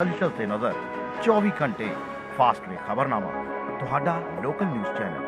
ਹਲਚਲ ਤੇ ਨਜ਼ਰ। 24 ਘੰਟੇ ਫਾਸਟ ਵੇ ਖਬਰਨਾਮਾ, ਤੁਹਾਡਾ ਲੋਕਲ ਨਿਊਜ਼ ਚੈਨਲ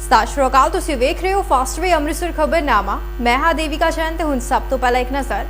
ਸਤਿ ਸ਼੍ਰੀ ਅਕਾਲ, ਤੁਸੀਂ ਵੇਖ ਰਹੇ ਹੋ ਫਾਸਟਵੇ ਅੰਮ੍ਰਿਤਸਰ ਖਬਰਨਾਮਾ। ਮੈਂ ਹਾਂ ਦੇਵਿਕਾ ਸ਼ਰਨ ਤੇ ਹੁਣ ਸਭ ਤੋਂ ਪਹਿਲਾਂ ਇੱਕ ਨਜ਼ਰ।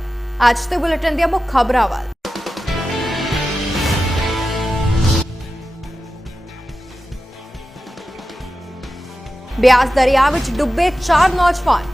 ਅੱਜ ਦੇ ਬੁਲੇਟਿਨ ਦੀਆਂ ਮੁੱਖ ਖਬਰਾਂ ਵੱਲ। ਬਿਆਸ ਦਰਿਆ ਵਿੱਚ ਡੁੱਬੇ ਚਾਰ ਨੌਜਵਾਨ।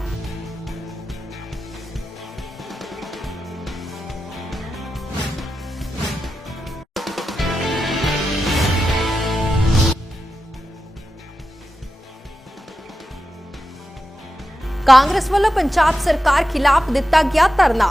ਕਾਂਗਰਸ ਵੱਲੋਂ ਪੰਜਾਬ ਸਰਕਾਰ ਖਿਲਾਫ ਦਿੱਤਾ ਗਿਆ ਧਰਨਾ।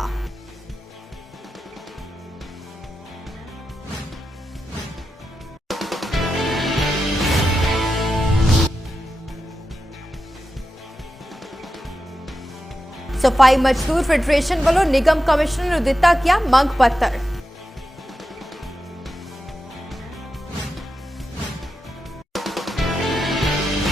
ਸਫ਼ਾਈ ਮਜ਼ਦੂਰ ਫੈਡਰੇਸ਼ਨ ਵੱਲੋਂ ਨਿਗਮ ਕਮਿਸ਼ਨਰ ਨੂੰ ਦਿੱਤਾ ਗਿਆ ਮੰਗ ਪੱਤਰ।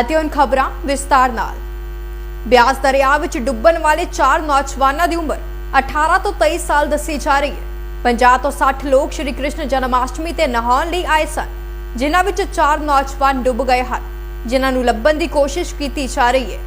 ਅਤੇ ਹੁਣ ਖਬਰਾਂ ਵਿਸਤਾਰ ਨਾਲ ਬਿਆਸ ਦਰਿਆ ਵਿੱਚ ਡੁੱਬਣ ਵਾਲੇ ਚਾਰ ਨੌਜਵਾਨਾਂ ਦੀ ਉਮਰ 18 ਤੋਂ 23 ਸਾਲ ਦੱਸੀ ਜਾ ਰਹੀ ਹੈ 50 ਤੋਂ 60 ਲੋਕ ਸ਼੍ਰੀ ਕ੍ਰਿਸ਼ਨ ਜਨਮਾਸ਼ਟਮੀ ਤੇ ਨਹਾਉਣ ਲਈ ਆਏ ਸਨ ਜਿਨ੍ਹਾਂ ਵਿੱਚ ਚਾਰ ਨੌਜਵਾਨ ਡੁੱਬ ਗਏ ਹਨ ਜਿਨ੍ਹਾਂ ਨੂੰ ਲੱਭਣ ਦੀ ਕੋਸ਼ਿਸ਼ ਕੀਤੀ ਜਾ ਰਹੀ ਹੈ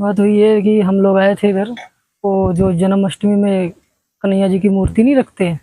बात हुई है कि हम लोग आए थे इधर वो जो जन्माष्टमी में कन्हैया जी की मूर्ति नहीं रखते हैं।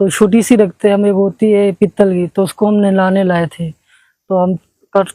तो छोटी सी रखते हैं, हम होती है पित्तल की तो उसको हमने लाने लाए थे। तो हम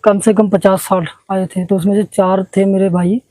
कम से कम पचास साठ आए थे। तो उसमें से चार थे मेरे भाई।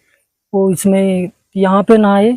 वो इसमें यहाँ पे नहाए।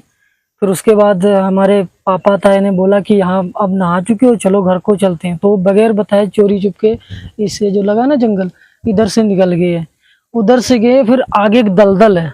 फिर उसके बाद हमारे पापा ताए ने बोला कि यहाँ अब नहा चुके हो, चलो घर को चलते हैं। तो बगैर बताए चोरी चुपके इससे जो लगा ना जंगल, इधर से निकल गए। उधर से गए, फिर आगे एक दलदल है।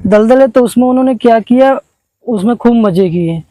दलदल है तो उसमें उन्होंने क्या किया? उसमें खूब मज़े किए।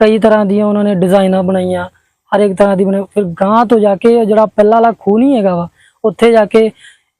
ਕਈ ਤਰ੍ਹਾਂ ਦੀਆਂ ਉਹਨਾਂ ਨੇ ਡਿਜ਼ਾਈਨਾਂ ਬਣਾਈਆਂ, ਹਰ ਇੱਕ ਤਰ੍ਹਾਂ ਦੀ ਬਣੇ, ਫਿਰ ਗਾਂ ਤੋਂ ਜਾ ਕੇ ਜਿਹੜਾ ਪਹਿਲਾ ਵਾਲਾ ਖੂਹ ਨਹੀਂ ਹੈਗਾ ਵਾ, ਉੱਥੇ ਜਾ ਕੇ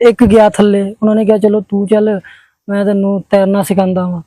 ਇੱਕ ਗਿਆ ਥੱਲੇ, ਉਹਨਾਂ ਨੇ ਕਿਹਾ, ਚਲੋ ਤੂੰ ਚੱਲ, ਮੈਂ ਤੈਨੂੰ ਤੈਰਨਾ ਸਿਖਾਉਂਦਾ ਵਾਂ।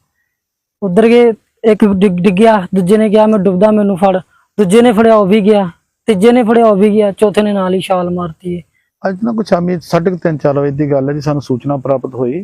ਉਧਰ ਗਏ, ਇੱਕ ਡਿੱਗਿਆ ਦੂਜੇ ਨੇ ਕਿਹਾ, ਮੈਂ ਡੁੱਬਦਾ ਮੈਨੂੰ ਫੜ। ਦੂਜੇ ਨੇ ਫੜਿਆ, ਉਹ ਵੀ ਗਿਆ, ਤੀਜੇ ਨੇ ਫੜਿਆ, ਉਹ ਵੀ ਗਿਆ, ਚੌਥੇ ਨੇ ਨਾਲ ਹੀ ਛਾਲ ਮਾਰਤੀ ਅੱਜ ਨਾ ਕੁਛ ਸ਼ਾਮੀ ਸਾਢੇ ਕੁ ਤਿੰਨ, ਚਾਰ ਵਜੇ ਦੀ ਗੱਲ ਹੈ ਜੀ, ਸਾਨੂੰ ਸੂਚਨਾ ਪ੍ਰਾਪਤ ਹੋਈ।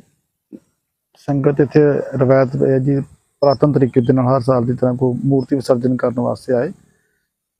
ਸੰਗਤ ਇੱਥੇ ਰਵਾਇਤ ਜੀ ਪੁਰਾਤਨ ਤਰੀਕੇ ਦੇ ਨਾਲ ਹਰ ਸਾਲ ਦੀ ਤਰ੍ਹਾਂ ਕੋ ਮੂਰਤੀ ਵਿਸਰਜਨ ਕਰਨ ਵਾਸਤੇ ਆਏ।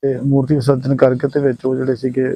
ਤੇ ਮੂਰਤੀ ਵਿਸਰਜਨ ਕਰਕੇ ਤੇ ਵਿੱਚ ਉਹ ਜਿਹੜੇ ਸੀਗੇ,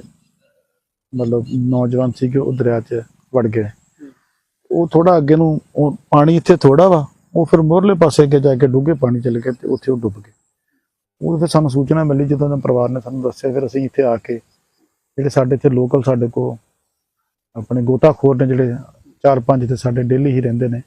ਮਤਲਬ ਨੌਜਵਾਨ ਸੀਗੇ, ਉਹ ਦਰਿਆ 'ਚ ਵੜ ਗਏ। ਉਹ ਥੋੜਾ ਅੱਗੇ ਨੂੰ, ਉਹ ਪਾਣੀ ਇੱਥੇ ਥੋੜਾ ਵਾ, ਉਹ ਫਿਰ ਮੋਰਲੇ ਪਾਸੇ ਅੱਗੇ ਜਾ ਕੇ ਡੂੰਘੇ ਪਾਣੀ ਚਲੇ ਗਏ ਤੇ ਉੱਥੇ ਉਹ ਡੁੱਬ ਗਏ। ਉਹ ਫਿਰ ਸਾਨੂੰ ਸੂਚਨਾ ਮਿਲੀ ਜਦੋਂ ਉਹਨਾਂ ਪਰਿਵਾਰ ਨੇ ਸਾਨੂੰ ਦੱਸਿਆ, ਫਿਰ ਅਸੀਂ ਇੱਥੇ ਆ ਕੇ ਜਿਹੜੇ ਸਾਡੇ ਇੱਥੇ ਲੋਕਲ ਸਾਡੇ ਕੋ ਆਪਣੇ ਗੋਤਾਖੋਰ ਨੇ ਜਿਹੜੇ ਚਾਰ ਪੰਜ ਤੇ ਸਾਡੇ ਡੇਲੀ ਹੀ ਰਹਿੰਦੇ ਨੇ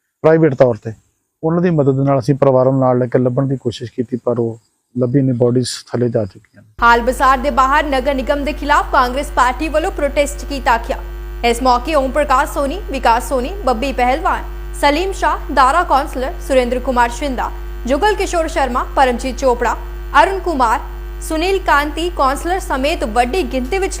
ਪ੍ਰਾਈਵੇਟ ਤੌਰ ਤੇ। ਉਹਨਾਂ ਦੀ ਮਦਦ ਨਾਲ ਅਸੀਂ ਪਰਿਵਾਰਾਂ ਨੂੰ ਨਾਲ ਲੈ ਕੇ ਲੱਭਣ ਦੀ ਕੋਸ਼ਿਸ਼ ਕੀਤੀ, ਪਰ ਉਹ ਲੱਭੀ ਨਹੀਂ ਬੋਡੀਜ਼ ਥੱਲੇ ਜਾ ਚੁੱਕੀਆਂ ਨੇ। ਹਾਲ ਬਾਜ਼ਾਰ ਦੇ ਬਾਹਰ ਨਗਰ ਨਿਗਮ ਦੇ ਖਿਲਾਫ ਕਾਂਗਰਸ ਪਾਰਟੀ ਵੱਲੋਂ ਪ੍ਰੋਟੈਸਟ ਕੀਤਾ ਗਿਆ। ਇਸ ਮੌਕੇ ਓਮ ਪ੍ਰਕਾਸ਼ ਸੋਨੀ, ਵਿਕਾਸ ਸੋਨੀ, ਬੱਬੀ ਪਹਿਲਵਾਨ, ਸਲੀਮ ਸ਼ਾਹ, ਦਾਰਾ ਕੌਂਸਲਰ ਸੁਰਿੰਦਰ ਕੁਮਾਰ ਸ਼ਿੰਦਾ, ਜੁਗਲ ਕਿਸ਼ੋਰ ਸ਼ਰਮਾ, ਪਰਮਜੀਤ ਚੋਪੜਾ, ਅਰੁਣ ਕੁਮਾਰ, ਸੁਨੀਲ ਕਾਂਤੀ ਕੌਂਸਲਰ ਸਮੇਤ ਵੱਡੀ ਗਿਣਤੀ ਵਿੱਚ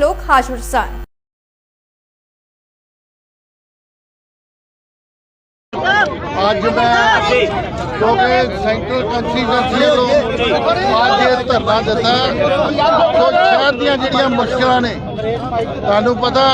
ਲੋਕ ਹਾਜ਼ਰ ਸਨ। ਅੱਜ ਮੈਂ ਕਿਉਂਕਿ ਸੈਂਟਰਲ ਕੰਸਟੀਟਿਊਂਸੀ ਵੱਲੋਂ ਅੱਜ ਇਹ ਧਰਨਾ ਦਿੱਤਾ ਸੋ ਸ਼ਹਿਰ ਦੀਆਂ ਜਿਹੜੀਆਂ ਮੁਸ਼ਕਲਾਂ ਨੇ ਤੁਹਾਨੂੰ ਪਤਾ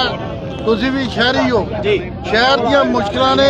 ਤੁਸੀਂ ਵੀ ਸ਼ਹਿਰੀ ਹੋ। ਸ਼ਹਿਰ ਦੀਆਂ ਮੁਸ਼ਕਲਾਂ ਨੇ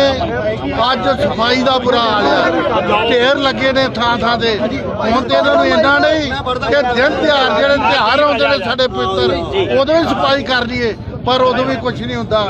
ਅੱਜ ਸਫ਼ਾਈ ਦਾ ਬੁਰਾ ਹਾਲ ਹੈ ਢੇਰ ਲੱਗੇ ਨੇ ਥਾਂ ਥਾਂ ਤੇ। ਹੁਣ ਤੇ ਇਹਨਾਂ ਨੂੰ ਇੰਨਾ ਨਹੀਂ ਕਿ ਦਿਨ ਤਿਉਹਾਰ ਜਿਹੜੇ ਤਿਉਹਾਰ ਆਉਂਦੇ ਨੇ ਸਾਡੇ ਪਿੱਤਰ ਉਦੋਂ ਵੀ ਸਫ਼ਾਈ ਕਰ ਲਈਏ ਪਰ ਉਦੋਂ ਵੀ ਕੁਝ ਨਹੀਂ ਹੁੰਦਾ।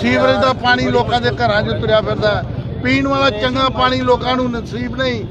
ਸੀਵਰੇਜ ਦਾ ਪਾਣੀ ਲੋਕਾਂ ਦੇ ਘਰਾਂ 'ਚ ਤੁਰਿਆ ਫਿਰਦਾ। ਪੀਣ ਵਾਲਾ ਚੰਗਾ ਪਾਣੀ ਲੋਕਾਂ ਨੂੰ ਨਸੀਬ ਨਹੀਂ।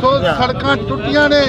ਸੋ ਸੜਕਾਂ ਟੁੱਟੀਆਂ ਨੇ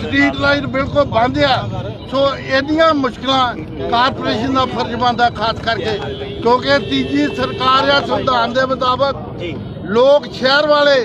ਸਟਰੀਟ ਲਾਈਟ ਬਿਲਕੁਲ ਬੰਦ ਆ। ਸੋ ਇੰਨੀਆਂ ਮੁਸ਼ਕਲਾਂ ਕਾਰਪੋਰੇਸ਼ਨ ਦਾ ਫਰਜ਼ ਬਣਦਾ ਖਾਸ ਕਰਕੇ ਕਿਉਂਕਿ ਤੀਜੀ ਸਰਕਾਰ ਆ ਸੰਵਿਧਾਨ ਦੇ ਮੁਤਾਬਕ ਲੋਕ ਸ਼ਹਿਰ ਵਾਲੇ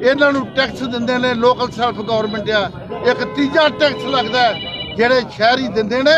ਇਹਨਾਂ ਨੂੰ ਟੈਕਸ ਦਿੰਦੇ ਨੇ ਲੋਕਲ ਸੈਲਫ ਗਵਰਨਮੈਂਟ ਆ। ਇੱਕ ਤੀਜਾ ਟੈਕਸ ਲੱਗਦਾ ਜਿਹੜੇ ਸ਼ਹਿਰੀ ਦਿੰਦੇ ਨੇ।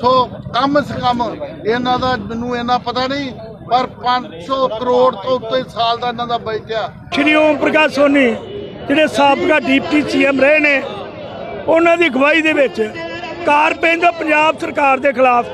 ਸੋ ਕਮ ਸੇ ਕਮ ਇਹਨਾਂ ਦਾ ਮੈਨੂੰ ਇਹਨਾਂ ਪਤਾ ਨਹੀਂ ਪਰ 500 ਕਰੋੜ ਤੋਂ ਉੱਤੇ ਸਾਲ ਦਾ ਇਹਨਾਂ ਦਾ ਬਜਟ ਆ ਸ਼੍ਰੀ ਓਮ ਪ੍ਰਕਾਸ਼ ਸੋਨੀ ਜਿਹੜੇ ਸਾਬਕਾ ਡਿਪਟੀ ਸੀਐਮ ਰਹੇ ਨੇ ਉਹਨਾਂ ਦੀ ਅਗਵਾਈ ਦੇ ਵਿੱਚ ਕਾਰਪੇਂਜ ਪੰਜਾਬ ਸਰਕਾਰ ਦੇ ਖਿਲਾਫ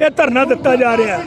ਇਹ ਧਰਨਾ ਦਿੱਤਾ ਜਾ ਰਿਹਾ ਹੈ।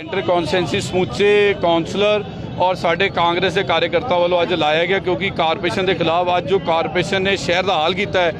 ਇੰਟਰ ਕੌਂਸੈਂਸੀ ਸਮੁੱਚੇ ਕਾਉਂਸਲਰ ਔਰ ਸਾਡੇ ਕਾਂਗਰਸ ਦੇ ਕਾਰਜਕਰਤਾ ਵੱਲੋਂ ਅੱਜ ਲਾਇਆ ਗਿਆ ਕਿਉਂਕਿ ਕਾਰਪੋਰੇਸ਼ਨ ਦੇ ਖਿਲਾਫ ਅੱਜ ਜੋ ਕਾਰਪੋਰੇਸ਼ਨ ਨੇ ਸ਼ਹਿਰ ਦਾ ਹਾਲ ਕੀਤਾ ਹੈ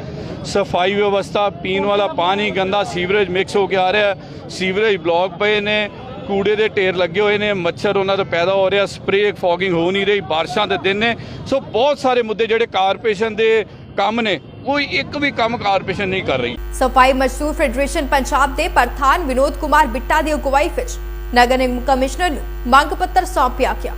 ਸਫ਼ਾਈ ਵਿਵਸਥਾ ਪੀਣ ਵਾਲਾ ਪਾਣੀ ਗੰਦਾ ਸੀਵਰੇਜ ਮਿਕਸ ਹੋ ਕੇ ਆ ਰਿਹਾ ਹੈ ਸੀਵਰੇਜ ਬਲੌਕ ਪਏ ਨੇ ਕੂੜੇ ਦੇ ਢੇਰ ਲੱਗੇ ਹੋਏ ਨੇ ਮੱਛਰ ਉਹਨਾਂ ਤੋਂ ਪੈਦਾ ਹੋ ਰਿਹਾ ਸਪਰੇਅ ਫੌਗਿੰਗ ਹੋ ਨਹੀਂ ਰਹੀ ਬਾਰਿਸ਼ਾਂ ਦੇ ਦਿਨ ਨੇ। ਸੋ ਬਹੁਤ ਸਾਰੇ ਮੁੱਦੇ ਜਿਹੜੇ ਕਾਰਪੋਰੇਸ਼ਨ ਦੇ ਕੰਮ ਨੇ ਕੋਈ ਇੱਕ ਵੀ ਕੰਮ ਕਾਰਪੋਰੇਸ਼ਨ ਨਹੀਂ ਕਰ ਰਹੀ। ਸਫ਼ਾਈ ਮਜ਼ਦੂਰ ਫੈਡਰੇਸ਼ਨ ਪੰਜਾਬ ਦੇ ਪ੍ਰਧਾਨ ਵਿਨੋਦ ਕੁਮਾਰ ਬਿੱਟਾ ਦੀ ਅਗਵਾਈ ਵਿੱਚ ਨਗਰ ਨਿਗਮ ਕਮਿਸ਼ਨਰ ਨੂੰ ਮੰਗ ਪੱਤਰ ਸੌਂਪਿਆ ਗਿਆ।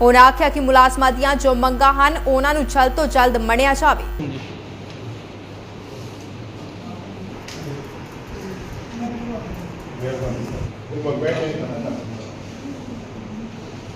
ਉਹਨਾਂ ਆਖਿਆ ਕਿ ਮੁਲਾਜ਼ਮਾਂ ਦੀਆਂ ਜੋ ਮੰਗਾਂ ਹਨ ਉਹਨਾਂ ਨੂੰ ਜਲਦ ਤੋਂ ਜਲਦ ਮੰਨਿਆ ਜਾਵੇ।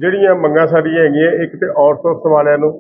ਜਿਹੜੀਆਂ ਮੰਗਾਂ ਸਾਡੀਆਂ ਹੈਗੀਆਂ, ਇੱਕ ਤੇ ਆਊਟਸੋਰਸ ਵਾਲਿਆਂ ਨੂੰ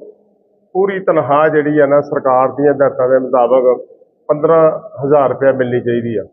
ਪੂਰੀ ਤਨਖਾਹ ਜਿਹੜੀ ਆ ਨਾ ਸਰਕਾਰ ਦੀਆਂ ਹਦਾਇਤਾਂ ਦੇ ਮੁਤਾਬਕ 15000 ਰੁਪਏ ਮਿਲਣੀ ਚਾਹੀਦੀ ਆ।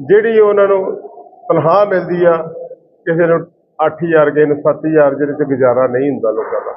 ਜਿਹੜੀ ਉਹਨਾਂ ਨੂੰ ਤਨਖਾਹ ਮਿਲਦੀ ਆ, ਕਿਸੇ ਨੂੰ 8000 ਕਿਸੇ ਨੂੰ 7000 ਜਿਹਦੇ ਚ ਗੁਜ਼ਾਰਾ ਨਹੀਂ ਹੁੰਦਾ ਲੋਕਾਂ ਦਾ।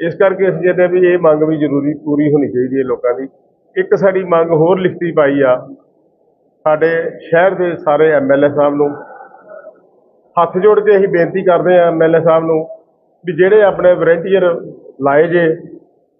ਇਸ ਕਰਕੇ ਅਸੀਂ ਕਹਿੰਦੇ ਵੀ ਇਹ ਮੰਗ ਵੀ ਜ਼ਰੂਰੀ ਪੂਰੀ ਹੋਣੀ ਚਾਹੀਦੀ ਹੈ ਲੋਕਾਂ ਦੀ। ਇੱਕ ਸਾਡੀ ਮੰਗ ਹੋਰ ਲਿਖਤੀ ਪਾਈ ਆ, ਸਾਡੇ ਸ਼ਹਿਰ ਦੇ ਸਾਰੇ ਐਮਐਲਏ ਸਾਹਿਬ ਨੂੰ ਹੱਥ ਜੋੜ ਕੇ ਅਸੀਂ ਬੇਨਤੀ ਕਰਦੇ ਹਾਂ ਐਮਐਲਏ ਸਾਹਿਬ ਨੂੰ ਵੀ ਜਿਹੜੇ ਆਪਣੇ ਵਲੰਟੀਅਰ ਲਾਏ ਜੇ,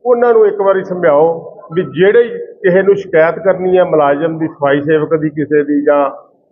ਉਹਨਾਂ ਨੂੰ ਇੱਕ ਵਾਰੀ ਸਮਝਾਓ ਵੀ ਜਿਹੜੇ ਕਿਸੇ ਨੂੰ ਸ਼ਿਕਾਇਤ ਕਰਨੀ ਹੈ ਮੁਲਾਜ਼ਮ ਦੀ, ਸਫ਼ਾਈ ਸੇਵਕ ਦੀ, ਕਿਸੇ ਦੀ ਜਾਂ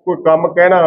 ਕੋਈ ਕੰਮ ਕਹਿਣਾ,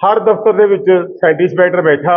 ਹਰ ਦਫ਼ਤਰ ਦੇ ਵਿੱਚ ਸੈਂਟੀ ਇੰਸਪੈਕਟਰ ਬੈਠਾ,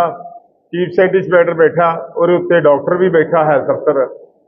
ਚੀਫ ਸੈਂਟੀ ਇੰਸਪੈਕਟਰ ਬੈਠਾ, ਉਹਦੇ ਉੱਤੇ ਡਾਕਟਰ ਵੀ ਬੈਠਾ ਹੈ ਦਫ਼ਤਰ।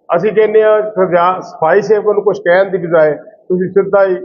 ਅਸੀਂ ਕਹਿੰਦੇ ਆ ਸਫ਼ਾਈ ਸੇਵਕ ਨੂੰ ਕੁਝ ਕਹਿਣ ਦੀ ਬਜਾਏ ਤੁਸੀਂ ਸਿੱਧਾ ਹੀ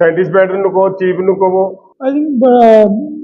ਸੈਂਟੀ ਇੰਸਪੈਕਟਰ ਨੂੰ ਕਹੋ, ਚੀਫ ਨੂੰ ਕਹੋ।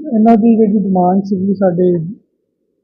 ਇਹਨਾਂ ਦੀ ਜਿਹੜੀ ਡਿਮਾਂਡ ਸੀਗੀ ਸਾਡੇ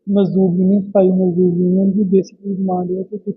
ਮਜ਼ਦੂਰ ਯੂਨੀਅਨ ਸਫ਼ਾਈ ਮਜ਼ਦੂਰ ਯੂਨੀਅਨ ਦੀ ਬੇਸਿਕਲੀ ਡਿਮਾਂਡ ਹੈ ਕਿ ਕੁਝ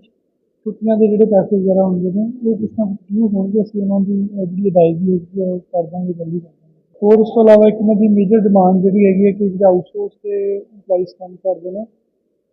ਛੁੱਟੀਆਂ ਦੇ ਜਿਹੜੇ ਪੈਸੇ ਵਗੈਰਾ ਹੁੰਦੇ ਨੇ ਉਹ ਕੁਛ ਨਾ ਕੁਛ ਡਿਊ ਹੋਣਗੇ ਅਸੀਂ ਉਹਨਾਂ ਦੀ ਅਹ, ਜਿਹੜੀ ਅਦਾਇਗੀ ਹੈਗੀ ਆ ਉਹ ਕਰ ਦਾਂਗੇ ਜਲਦੀ ਕਰ ਦਾਂਗੇ। ਹੋਰ ਉਸ ਤੋਂ ਇਲਾਵਾ ਇੱਕ ਇਹਨਾਂ ਦੀ ਮੇਜਰ ਡਿਮਾਂਡ ਜਿਹੜੀ ਹੈਗੀ ਹੈ ਕਿ ਜਿਹੜਾ ਆਊਟਸੋਰਸ ਤੇ EMPLOYEES ਕੰਮ ਕਰਦੇ ਨੇ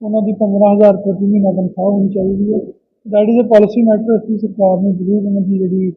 ਉਹਨਾਂ ਦੀ 15000 ਪ੍ਰਤੀ ਮਹੀਨਾ ਤਨਖਾਹ ਹੋਣੀ ਚਾਹੀਦੀ ਹੈ। That is a policy matter ਅਸੀਂ ਸਰਕਾਰ ਨੂੰ ਜ਼ਰੂਰ ਉਹਨਾਂ ਦੀ ਜਿਹੜੀ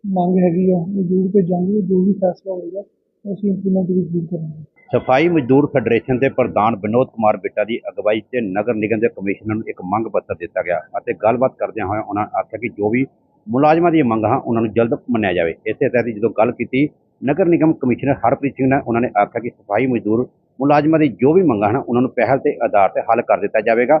ਮੰਗ ਹੈਗੀ ਆ ਉਹ ਜ਼ਰੂਰ ਭੇਜਾਂਗੇ ਜੋ ਵੀ ਫੈਸਲਾ ਹੋਏਗਾ ਅਸੀਂ ਇੰਪਲੀਮੈਂਟ ਵੀ ਜ਼ਰੂਰ ਕਰਾਂਗੇ। ਸਫ਼ਾਈ ਮਜ਼ਦੂਰ ਫੈਡਰੇਸ਼ਨ ਦੇ ਪ੍ਰਧਾਨ ਵਿਨੋਦ ਕੁਮਾਰ ਬਿੱਟਾ ਦੀ ਅਗਵਾਈ 'ਚ ਨਗਰ ਨਿਗਮ ਦੇ ਕਮਿਸ਼ਨਰ ਨੂੰ ਇੱਕ ਮੰਗ ਪੱਤਰ ਦਿੱਤਾ ਗਿਆ ਅਤੇ ਗੱਲਬਾਤ ਕਰਦਿਆਂ ਹੋਇਆਂ ਉਹਨਾਂ ਆਖਿਆ ਕਿ ਜੋ ਵੀ ਮੁਲਾਜ਼ਮਾਂ ਦੀਆਂ ਮੰਗਾਂ ਹਨ, ਉਹਨਾਂ ਨੂੰ ਜਲਦ ਮੰਨਿਆ ਜਾਵੇ। ਇਸੇ ਤਹਿਤ ਜਦੋਂ ਗੱਲ ਕੀਤੀ, ਨਗਰ ਨਿਗਮ ਕਮਿਸ਼ਨਰ ਹਰਪ੍ਰੀਤ ਸਿੰਘ ਨੇ ਉਹਨਾਂ ਨੇ ਆਖਿਆ ਕਿ ਸਫ਼ਾਈ ਮਜ਼ਦੂਰ ਮੁਲਾਜ਼ਮਾਂ ਦੀ ਜੋ ਵੀ ਮੰਗਾਂ ਹਨ, ਉਹਨਾਂ ਨੂੰ ਪਹਿਲ ਦੇ ਆਧਾਰ ਤੇ ਹੱਲ ਕਰ ਦਿੱਤਾ ਜਾਵੇਗਾ।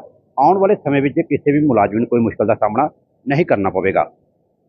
ਆਉਣ ਵਾਲੇ ਸਮੇਂ ਵਿੱਚ ਕਿਸੇ ਵੀ ਮੁਲਾਜ਼ਮ ਨੂੰ ਕੋਈ ਮੁਸ਼ਕਲ ਦਾ ਸਾਹਮਣਾ ਨਹੀਂ ਕਰਨਾ ਪਵੇਗਾ।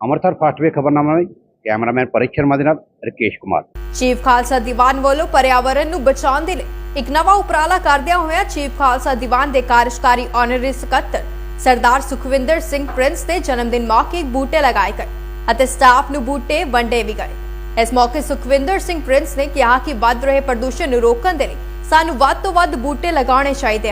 ਅੰਮ੍ਰਿਤਸਰ ਫਾਸਟਵੇ ਖਬਰਨਾਮਾ ਕੈਮਰਾਮੈਨ ਪਰਿਕ ਸ਼ਰਮਾ ਦੇ ਨਾਲ ਰਕੇਸ਼ ਕੁਮਾਰ। ਚੀਫ ਖਾਲਸਾ ਦੀਵਾਨ ਵੱਲੋਂ ਪਰਿਆਵਰਣ ਨੂੰ ਬਚਾਉਣ ਦੇ ਲਈ ਇੱਕ ਨਵਾਂ ਉਪਰਾਲਾ ਕਰਦਿਆਂ ਹੋਇਆ ਚੀਫ ਖਾਲਸਾ ਦੀਵਾਨ ਦੇ ਕਾਰਜਕਾਰੀ ਆਨਰਰੀ ਸਕੱਤਰ ਸਰਦਾਰ ਸੁਖਵਿੰਦਰ ਸਿੰਘ ਪ੍ਰਿੰਸ ਦੇ ਜਨਮ ਦਿਨ ਮੌਕੇ ਬੂਟੇ ਲਗਾਏ ਗਏ ਅਤੇ ਸਟਾਫ ਨੂੰ ਬੂਟੇ ਵੰਡੇ ਵੀ ਗਏ। ਇਸ ਮੌਕੇ ਸੁਖਵਿੰਦਰ ਸਿੰਘ ਪ੍ਰਿੰਸ ਨੇ ਕਿਹਾ ਕਿ ਵੱਧ ਰਹੇ ਪ੍ਰਦੂਸ਼ਣ ਨੂੰ ਰੋਕਣ ਦੇ ਲਈ ਸਾਨੂੰ ਵੱਧ ਤੋਂ ਵੱਧ ਬੂਟੇ ਲਗਾਉਣੇ ਚਾਹੀਦੇ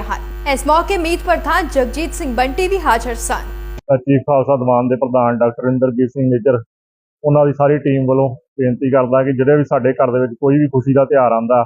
ਹਨ। ਇਸ ਮੌਕੇ ਮੀਤ ਪ੍ਰਧਾਨ ਜਗਜੀਤ ਸਿੰਘ ਬੰਟੀ ਵੀ ਹਾਜ਼ਰ ਸਨ। ਚੀਫ ਖਾਲਸਾ ਦੀਵਾਨ ਦੇ ਪ੍ਰਧਾਨ ਡਾਕਟਰ ਇੰਦਰਜੀਤ ਸਿੰਘ ਮੇਜਰ ਉਹਨਾਂ ਦੀ ਸਾਰੀ ਟੀਮ ਵੱਲੋਂ ਬੇਨਤੀ ਕਰਦਾ ਕਿ ਜਿਹੜੇ ਵੀ ਸਾਡੇ ਘਰ ਦੇ ਵਿੱਚ ਕੋਈ ਵੀ ਖੁਸ਼ੀ ਦਾ ਤਿਉਹਾਰ ਆਂਦਾ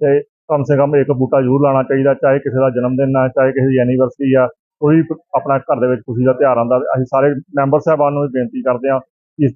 ਤੇ ਕਮ ਸੇ ਕਮ ਇੱਕ ਬੂਟਾ ਜ਼ਰੂਰ ਲਾਣਾ ਚਾਹੀਦਾ ਚਾਹੇ ਕਿਸੇ ਦਾ ਜਨਮ ਦਿਨ ਆ ਚਾਹੇ ਕਿਸੇ ਦੀ ਐਨੀਵਰਸਰੀ ਆ ਕੋਈ ਆਪਣਾ ਘਰ ਦੇ ਵਿੱਚ ਖੁਸ਼ੀ ਦਾ ਤਿਉਹਾਰ ਆਂਦਾ ਅਸੀਂ ਸਾਰੇ ਮੈਂਬਰ ਸਾਹਿਬਾਨ ਨੂੰ ਵੀ ਬੇਨਤੀ ਕਰਦੇ ਹਾਂ ਕਿ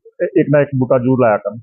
ਇੱਕ ਨਾ ਇੱਕ ਬੂਟਾ ਜ਼ਰੂਰ ਲਾਇਆ ਕਰਨ।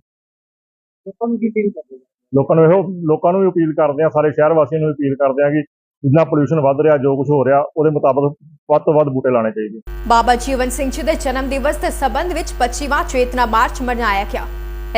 ਲੋਕਾਂ ਨੂੰ ਕੀ ਕਰਦੇ ਲੋਕਾਂ ਨੂੰ ਇਹੋ ਲੋਕਾਂ ਨੂੰ ਵੀ ਅਪੀਲ ਕਰਦੇ ਹਾਂ ਸਾਰੇ ਸ਼ਹਿਰ ਵਾਸੀਆਂ ਨੂੰ ਵੀ ਅਪੀਲ ਕਰਦੇ ਹਾਂ ਕਿ ਜਿੰਨਾ ਪੋਲੂਸ਼ਨ ਵੱਧ ਰਿਹਾ ਜੋ ਕੁਝ ਹੋ ਰਿਹਾ ਉਹਦੇ ਮੁਤਾਬਕ ਵੱਧ ਤੋਂ ਵੱਧ ਬੂਟੇ ਲਾਣੇ ਚਾਹੀਦੇ। ਬਾਬਾ ਜੀਵਨ ਸਿੰਘ ਜੀ ਦੇ ਜਨਮ ਦਿਵਸ ਦੇ ਸਬੰਧ ਵਿੱਚ 25ਵਾਂ ਚੇਤਨਾ ਮਾਰਚ ਮਨਾਇਆ ਗਿਆ।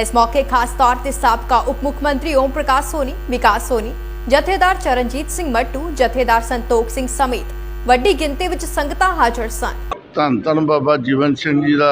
ਇਸ ਮੌਕੇ ਖਾਸ ਤੌਰ ਤੇ ਸਾਬਕਾ ਉਪ ਮੁੱਖ ਮੰਤਰੀ ਓਮ ਪ੍ਰਕਾਸ਼ ਸੋਨੀ ਵਿਕਾਸ ਸੋਨੀ ਜਥੇਦਾਰ ਚਰਨਜੀਤ ਸਿੰਘ ਮੱਟੂ ਜਥੇਦਾਰ ਸੰਤੋਖ ਸਿੰਘ ਸਮੇਤ ਵੱਡੀ ਗਿਣਤੀ ਵਿੱਚ ਸੰਗਤਾਂ ਹਾਜ਼ਰ ਸਨ। ਧੰਨ ਧੰਨ ਬਾਬਾ ਜੀਵਨ ਸਿੰਘ ਜੀ ਦਾ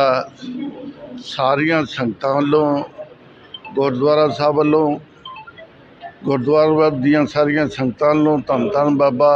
ਸਾਰੀਆਂ ਸੰਗਤਾਂ ਵੱਲੋਂ ਗੁਰਦੁਆਰਾ ਸਾਹਿਬ ਵੱਲੋਂ ਗੁਰਦੁਆਰਾ ਦੀਆਂ ਸਾਰੀਆਂ ਸੰਗਤਾਂ ਵੱਲੋਂ ਧੰਨ ਧੰਨ ਬਾਬਾ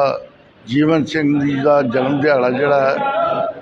ਜੀਵਨ ਸਿੰਘ ਜੀ ਦਾ ਜਨਮ ਦਿਹਾੜਾ ਜਿਹੜਾ ਹੈ,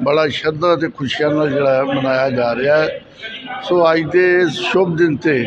ਬੜਾ ਸ਼ਰਧਾ ਤੇ ਖੁਸ਼ੀਆਂ ਨਾਲ ਜਿਹੜਾ ਹੈ ਮਨਾਇਆ ਜਾ ਰਿਹਾ ਹੈ। ਸੋ ਅੱਜ ਦੇ ਇਸ ਸ਼ੁਭ ਦਿਨ ਤੇ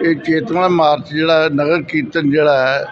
ਇਹ ਚੇਤਨਾ ਮਾਰਚ ਜਿਹੜਾ ਨਗਰ ਕੀਰਤਨ ਜਿਹੜਾ ਹੈ,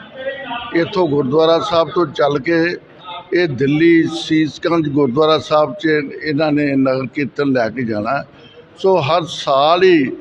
ਇੱਥੋਂ ਗੁਰਦੁਆਰਾ ਸਾਹਿਬ ਤੋਂ ਚੱਲ ਕੇ ਇਹ ਦਿੱਲੀ ਸੀਸਗੰਜ ਗੁਰਦੁਆਰਾ ਸਾਹਿਬ 'ਚ ਇਹਨਾਂ ਨੇ ਨਗਰ ਕੀਰਤਨ ਲੈ ਕੇ ਜਾਣਾ ਸੋ ਹਰ ਸਾਲ ਹੀ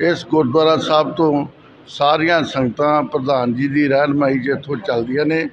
ਇਸ ਗੁਰਦੁਆਰਾ ਸਾਹਿਬ ਤੋਂ ਸਾਰੀਆਂ ਸੰਗਤਾਂ ਪ੍ਰਧਾਨ ਜੀ ਦੀ ਰਹਿਨਮਾਈ 'ਚ ਇੱਥੋਂ ਚੱਲਦੀਆਂ ਨੇ।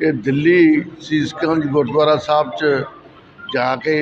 ਇਹ ਦਿੱਲੀ ਸੀਸਗੰਜ ਗੁਰਦੁਆਰਾ ਸਾਹਿਬ 'ਚ ਜਾ ਕੇ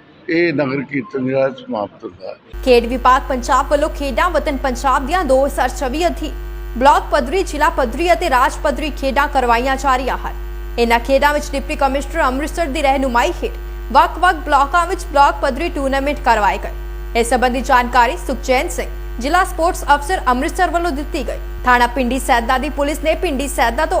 ਇਹ ਨਗਰ ਕੀਰਤਨ ਜਿਹੜਾ ਸਮਾਪਤ ਹੁੰਦਾ ਹੈ। ਖੇਡ ਵਿਭਾਗ ਪੰਜਾਬ ਵੱਲੋਂ ਖੇਡਾਂ ਵਤਨ ਪੰਜਾਬ ਦੀਆਂ 2024 ਅਧੀ ਬਲਾਕ ਪੱਧਰੀ, ਜ਼ਿਲ੍ਹਾ ਪੱਧਰੀ ਅਤੇ ਰਾਜ ਪੱਧਰੀ ਖੇਡਾਂ ਕਰਵਾਈਆਂ ਜਾ ਰਹੀਆਂ ਹਨ। ਇਨ੍ਹਾਂ ਖੇਡਾਂ ਵਿੱਚ ਡਿਪਟੀ ਕਮਿਸ਼ਨਰ ਅੰਮ੍ਰਿਤਸਰ ਦੀ ਰਹਿਨੁਮਾਈ ਹੇਠ ਵੱਖ-ਵੱਖ ਬਲਾਕਾਂ ਵਿੱਚ ਬਲਾਕ ਪੱਧਰੀ ਟੂਰਨਾਮੈਂਟ ਕਰਵਾਏ ਗਏ। ਇਸ ਸੰਬੰਧੀ ਜਾਣਕਾਰੀ ਸੁਖਚੈਨ ਸਿੰਘ, ਜ਼ਿਲ੍ਹਾ ਸਪੋਰਟਸ ਅਫਸਰ ਅੰਮ੍ਰਿਤਸਰ ਵੱਲੋਂ ਦਿੱਤੀ ਗਈ। ਥਾਣਾ ਪਿੰਡੀ ਸੈਦਾ ਦੀ ਪੁਲਿਸ ਨੇ ਪਿੰਡੀ ਸੈਦਾ ਤੋਂ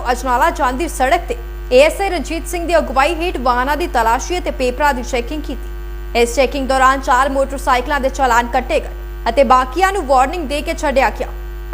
ਅਜਨਾਲਾ ਜਾਂਦੀ ਸੜਕ ਤੇ ਏਐਸਆਈ ਰਣਜੀਤ ਸਿੰਘ ਦੀ ਅਗਵਾਈ ਹੇਠ ਵਾਹਨਾਂ ਦੀ ਤਲਾਸ਼ੀ ਅਤੇ ਪੇਪਰਾਂ ਦੀ ਚੈਕਿੰਗ ਕੀਤੀ। ਇਸ ਚੈਕਿੰਗ ਦੌਰਾਨ ਚਾਰ ਮੋਟਰਸਾਈਕਲਾਂ ਦੇ ਚਾਲਾਨ ਕੱਟੇ ਗਏ ਅਤੇ ਬਾਕੀਆਂ ਨੂੰ ਵਾਰਨਿੰਗ ਦੇ ਕੇ ਛੱਡਿਆ ਗਿਆ।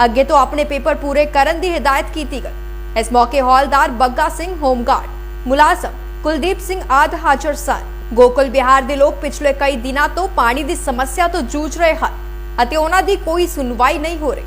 ਅੱਗੇ ਤੋਂ ਆਪਣੇ ਪੇਪਰ ਪੂਰੇ ਕਰਨ ਦੀ ਹਦਾਇਤ ਕੀਤੀ ਗਈ। ਇਸ ਮੌਕੇ ਹੌਲਦਾਰ ਬੱਗਾ ਸਿੰਘ ਹੋਮਗਾਰਡ, ਮੁਲਾਜ਼ਮ ਕੁਲਦੀਪ ਸਿੰਘ ਆਦ ਹਾਜ਼ਰ ਸਨ। ਗੋਕੁਲ ਬਿਹਾਰ ਦੇ ਲੋਕ ਪਿਛਲੇ ਕਈ ਦਿਨਾਂ ਤੋਂ ਪਾਣੀ ਦੀ ਸਮੱਸਿਆ ਤੋਂ ਜੂਝ ਰਹੇ ਹਨ ਅਤੇ ਉਹਨਾਂ ਦੀ ਕੋਈ ਸੁਣਵਾਈ ਨਹੀਂ ਹੋ ਰਹੀ।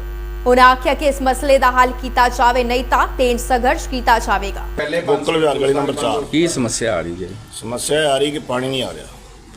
ਉਹਨਾਂ ਆਖਿਆ ਕਿ ਇਸ ਮਸਲੇ ਦਾ ਹੱਲ ਕੀਤਾ ਜਾਵੇ ਨਹੀਂ ਤਾਂ ਤੇਜ਼ ਸੰਘਰਸ਼ ਕੀਤਾ ਜਾਵੇਗਾ। ਗੋਕਲ ਵਿਹਾਰ ਗਲੀ ਨੰਬਰ 4 ਕੀ ਸਮੱਸਿਆ ਆ ਰਹੀ ਹੈ ਸਮੱਸਿਆ ਇਹ ਆ ਰਹੀ ਕਿ ਪਾਣੀ ਨਹੀਂ ਆ ਰਿਹਾ।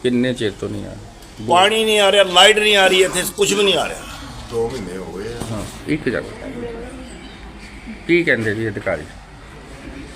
ਕਿੰਨੇ ਚਿਰ ਤੋਂ ਨਹੀਂ ਆ ਰਹੀ? ਪਾਣੀ ਨਹੀਂ ਆ ਰਿਹਾ ਲਾਈਟ ਨਹੀਂ ਆ ਰਹੀ ਇੱਥੇ ਕੁਝ ਵੀ ਨਹੀਂ ਆ ਰਿਹਾ। ਹਾਂ ਇੱਕ ਜਗ੍ਹਾ। ਕੀ ਕਹਿੰਦੇ ਜੀ ਅਧਿਕਾਰੀ?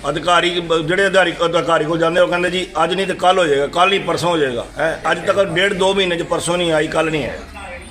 ਅਧਿਕਾਰੀ ਜਿਹੜੇ ਅਧਿਕਾਰੀ ਅਧਿਕਾਰੀ ਕੋਲ ਜਾਂਦੇ ਉਹ ਕਹਿੰਦੇ ਜੀ ਅੱਜ ਨਹੀਂ ਤੇ ਕੱਲ ਹੋ ਜਾਏਗਾ ਕੱਲ ਨਹੀਂ ਪਰਸੋਂ ਹੋ ਜਾਏਗਾ। ਹੈ ਅੱਜ ਤੱਕ ਡੇਢ ਦੋ ਮਹੀਨੇ ਚ ਪਰਸੋਂ ਨਹੀਂ ਆਈ ਕੱਲ ਨਹੀਂ ਆਇਆ।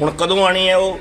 ਹੁਣ ਕਦੋਂ ਆਣੀ ਹੈ ਉਹ?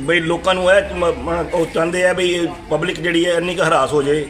ਬਈ ਲੋਕਾਂ ਨੂੰ ਇਹ ਮ- ਮ- ਉਹ ਚਾਹੁੰਦੇ ਆ ਬਈ ਪਬਲਿਕ ਜਿਹੜੀ ਹੈ ਇੰਨੀ ਕੁ ਹਰਾਸ ਹੋ ਜਾਏ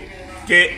ਕਿ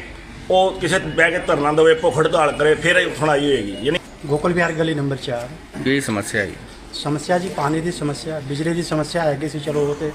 ਉਹ ਕਿਸੇ ਤੇ ਬਹਿ ਕੇ ਧਰਨਾ ਦੇਵੇ ਭੁੱਖ ਹੜਤਾਲ ਕਰੇ ਫਿਰ ਇਹ ਸੁਣਾਈ ਹੋਏਗੀ ਯਾਨੀ ਗੋਕਲ ਵਿਹਾਰ ਗਲੀ ਨੰਬਰ 4 ਕੀ ਸਮੱਸਿਆ ਹੈ ਸਮੱਸਿਆ ਜੀ ਪਾਣੀ ਦੀ ਸਮੱਸਿਆ ਬਿਜਲੀ ਦੀ ਸਮੱਸਿਆ ਹੈਗੀ ਸੀ ਚਲੋ ਉਹ ਤੇ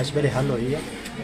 ਇਸ ਵੇਲੇ ਹੱਲ ਹੋਈ ਹੈ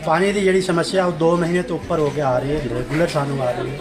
ਪਾਣੀ ਦੀ ਜਿਹੜੀ ਸਮੱਸਿਆ ਉਹ 2 ਮਹੀਨੇ ਤੋਂ ਉੱਪਰ ਹੋ ਕੇ ਆ ਰਹੀ ਹੈ ਰੈਗੂਲਰ ਸਾਨੂੰ ਆ ਰਹੀ ਹੈ।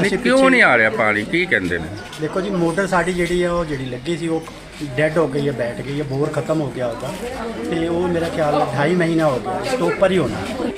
ਨਹੀਂ ਕਿਉਂ ਪਿੱਛੇ- ਨਹੀਂ ਆ ਰਿਹਾ ਪਾਣੀ? ਕੀ ਕਹਿੰਦੇ ਨੇ? ਦੇਖੋ ਜੀ ਮੋਟਰ ਸਾਡੀ ਜਿਹੜੀ ਹੈ ਉਹ ਜਿਹੜੀ ਲੱਗੀ ਸੀ ਉਹ ਡੈੱਡ ਹੋ ਗਈ ਹੈ, ਬੈਠ ਗਈ ਹੈ, ਬੋਰ ਖਤਮ ਹੋ ਗਿਆ ਉਹਦਾ। ਤੇ ਉਹ ਮੇਰਾ ਖਿਆਲ 2.5 ਮਹੀਨਾ ਹੋ ਗਿਆ, ਇਸ ਤੋਂ ਉੱਪਰ ਹੀ ਹੋਣਾ।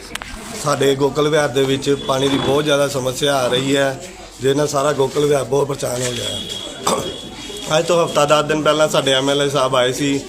ਸਾਡੇ ਗੋਕਲ ਵਿਹਾਰ ਦੇ ਵਿੱਚ ਪਾਣੀ ਦੀ ਬਹੁਤ ਜ਼ਿਆਦਾ ਸਮੱਸਿਆ ਆ ਰਹੀ ਹੈ, ਜਿਹਦੇ ਨਾਲ ਸਾਰਾ ਗੋਕਲ ਵਿਹਾਰ ਬਹੁਤ ਪਰੇਸ਼ਾਨ ਹੋ ਗਿਆ ਹੈ। ਅੱਜ ਤੋਂ ਹਫਤਾ ਦਸ ਦਿਨ ਪਹਿਲਾਂ ਸਾਡੇ ਐਮਐਲਏ ਸਾਹਿਬ ਆਏ ਸੀ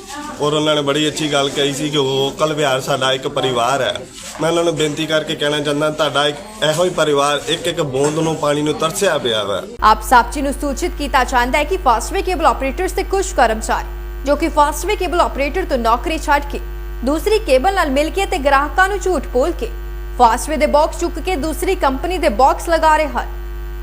ਔਰ ਉਹਨਾਂ ਨੇ ਬੜੀ ਅੱਛੀ ਗੱਲ ਕਹੀ ਸੀ ਕਿ ਗੋਕਲ ਵਿਹਾਰ ਸਾਡਾ ਇੱਕ ਪਰਿਵਾਰ ਹੈ। ਮੈਂ ਉਹਨਾਂ ਨੂੰ ਬੇਨਤੀ ਕਰਕੇ ਕਹਿਣਾ ਚਾਹੁੰਦਾ, ਤੁਹਾਡਾ ਇੱਕ ਇਹੋ ਹੀ ਪਰਿਵਾਰ, ਇੱਕ ਇੱਕ ਬੂੰਦ ਨੂੰ ਪਾਣੀ ਨੂੰ ਤਰਸਿਆ ਪਿਆ ਵਾ। ਆਪ ਸਾਪਚੀ ਨੂੰ ਸੂਚਿਤ ਕੀਤਾ ਜਾਂਦਾ ਹੈ ਕਿ ਫਾਸਟਵੇ ਕੇਬਲ ਆਪਰੇਟਰਸ ਦੇ ਕੁਝ ਕਰਮਚਾਰੀ, ਜੋ ਕਿ ਫਾਸਟਵੇ ਕੇਬਲ ਆਪਰੇਟਰ ਤੋਂ ਨੌਕਰੀ ਛੱਡ ਕੇ ਦੂਸਰੀ ਕੇਬਲ ਨਾਲ ਮਿਲ ਕੇ ਤੇ ਗ੍ਰਾਹਕਾਂ ਨੂੰ ਝੂਠ ਬੋਲ ਕੇ ਫਾਸਟਵੇ ਦੇ ਬਾਕਸ ਚੁੱਕ ਕੇ ਦੂਸਰੀ ਕੰਪਨੀ ਦੇ ਬਾਕਸ ਲਗਾ ਰਹੇ ਹਨ।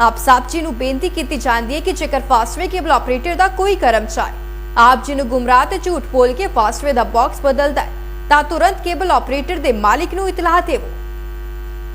ਆਪ ਸਾਪਚੀ ਨੂੰ ਬੇਨਤੀ ਕੀਤੀ ਜਾਂਦੀ ਹੈ ਕਿ ਜੇਕਰ ਫਾਸਟਵੇ ਕੇਬਲ ਆਪਰੇਟਰ ਦਾ ਕੋਈ ਕਰਮਚਾਰੀ ਆਪ ਜੀ ਨੂੰ ਗੁੰਮਰਾਹ ਤੇ ਝੂਠ ਬੋਲ ਕੇ ਫਾਸਟਵੇ ਦਾ ਬਾਕਸ ਬਦਲਦਾ ਹੈ ਤਾਂ ਤੁਰੰਤ ਕੇਬਲ ਆਪਰੇਟਰ ਦੇ ਮਾਲਿਕ ਨੂੰ ਇਤਲਾਹ ਦੇਵੋ।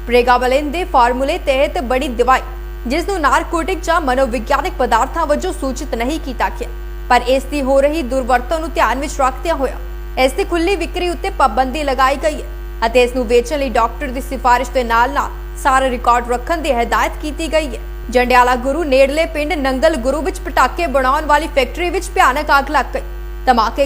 ਪ੍ਰੇਗਾਬਲਿਨ ਦੇ ਫਾਰਮੂਲੇ ਤਹਿਤ ਬੜੀ ਦਵਾਈ, ਜਿਸ ਨੂੰ ਨਾਰਕੋਟਿਕ ਜਾਂ ਮਨੋਵਿਗਿਆਨਕ ਪਦਾਰਥਾਂ ਵਜੋਂ ਸੂਚਿਤ ਨਹੀਂ ਕੀਤਾ ਗਿਆ, ਪਰ ਇਸ ਦੀ ਹੋ ਰਹੀ ਦੁਰਵਰਤੋਂ ਨੂੰ ਧਿਆਨ ਵਿੱਚ ਰੱਖਦਿਆਂ ਹੋਇਆ। ਇਸ ਦੀ ਖੁੱਲੀ ਵਿਕਰੀ ਉੱਤੇ ਪਾਬੰਦੀ ਲਗਾਈ ਗਈ ਹੈ ਅਤੇ ਇਸ ਨੂੰ ਵੇਚਣ ਲਈ ਡਾਕਟਰ ਦੀ ਸਿਫਾਰਿਸ਼ ਦੇ ਨਾਲ-ਨਾਲ ਸਾਰਾ ਰਿਕਾਰਡ ਰੱਖਣ ਦੀ ਹਦਾਇਤ ਕੀਤੀ ਗਈ ਹੈ। ਜੰਡਿਆਲਾ ਗੁਰੂ ਨੇੜਲੇ ਪਿੰਡ ਨੰਗਲ ਗੁਰੂ ਵਿੱਚ ਪਟਾਕੇ ਬਣਾਉਣ ਵਾਲੀ ਫੈਕਟਰੀ ਵਿੱਚ ਭਿਆਨਕ ਅੱਗ ਲੱਗ ਗਈ। ਧਮਾਕੇ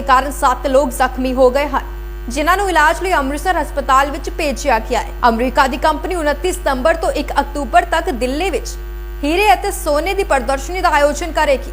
ਕਾਰਨ 7 ਲੋਕ ਜ਼ਖਮੀ ਹੋ ਗਏ ਹਨ। ਜਿਨ੍ਹਾਂ ਨੂੰ ਇਲਾਜ ਲਈ ਅੰਮ੍ਰਿਤਸਰ ਹਸਪਤਾਲ ਵਿੱਚ ਭੇਜਿਆ ਗਿਆ ਹੈ ਅਮਰੀਕਾ ਦੀ ਕੰਪਨੀ 29 ਸਤੰਬਰ ਤੋਂ 1 ਅਕਤੂਬਰ ਤੱਕ ਦਿੱਲੀ ਵਿੱਚ ਹੀਰੇ ਅਤੇ ਸੋਨੇ ਦੀ ਪ੍ਰਦਰਸ਼ਨੀ ਦਾ ਆਯੋਜਨ ਕਰੇਗੀ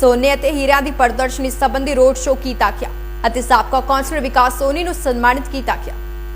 ਸੋਨੇ ਅਤੇ ਹੀਰਿਆਂ ਦੀ ਪ੍ਰਦਰਸ਼ਨੀ ਸੰਬੰਧੀ ਰੋਡ ਸ਼ੋਅ ਕੀਤਾ ਗਿਆ ਅਤੇ ਸਾਬਕਾ ਕੌਂਸਲਰ ਵਿਕਾਸ ਸੋਨੀ ਨੂੰ ਸਨਮਾਨਿਤ ਕੀਤਾ ਗਿਆ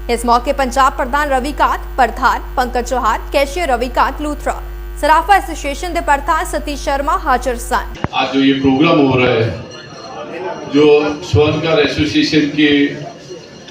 ਇਸ ਮੌਕੇ ਪੰਜਾਬ ਪ੍ਰਧਾਨ ਰਵੀ ਕਾਂਤ ਪ੍ਰਧਾਨ ਪੰਕਜ ਚੌਹਾਨ ਕੈਸ਼ੀਅਰ ਰਵੀ ਕਾਂਤ ਲੂਥਰਾ सराफा एसोसिएशन के प्रधान सतीश शर्मा हाजिर सन आज जो ये प्रोग्राम हो रहा है जो स्वर्णकार एसोसिएशन के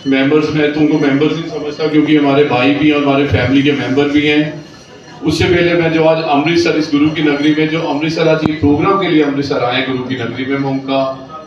मेंबर्स मैं तो उनको मेंबर्स नहीं समझता क्योंकि हमारे भाई भी हैं और हमारे फैमिली के मेंबर भी हैं उससे पहले मैं जो आज अमृतसर इस गुरु की नगरी में जो अमृतसर आज ये प्रोग्राम के लिए अमृतसर आए गुरु की नगरी में मैं उनका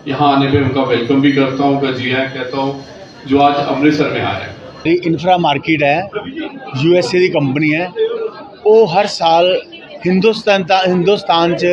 यहाँ आने पे उनका वेलकम भी करता हूँ उनका जी आया कहता हूँ जो आज अमृतसर में आए हैं ਇਨਫਰਾ ਮਾਰਕੀਟ ਹੈ ਯੂਐਸਏ ਦੀ ਕੰਪਨੀ ਹੈ ਉਹ ਹਰ ਸਾਲ ਹਿੰਦੁਸਤਾਨ ਦਾ ਹਿੰਦੁਸਤਾਨ 'ਚ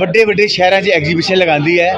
ਵੱਡੇ ਵੱਡੇ ਸ਼ਹਿਰਾਂ 'ਚ ਐਗਜ਼ੀਬਿਸ਼ਨ ਲਗਾਉਂਦੀ ਹੈ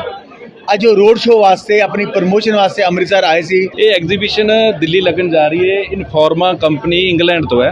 ਅੱਜ ਉਹ ਰੋਡ ਸ਼ੋਅ ਵਾਸਤੇ ਆਪਣੀ ਪ੍ਰਮੋਸ਼ਨ ਵਾਸਤੇ ਅੰਮ੍ਰਿਤਸਰ ਆਏ ਸੀ। ਇਹ ਐਗਜ਼ੀਬਿਸ਼ਨ ਦਿੱਲੀ ਲੱਗਣ ਜਾ ਰਹੀ ਹੈ। ਇਨਫੋਰਮਾ ਕੰਪਨੀ ਇੰਗਲੈਂਡ ਤੋਂ ਹੈ।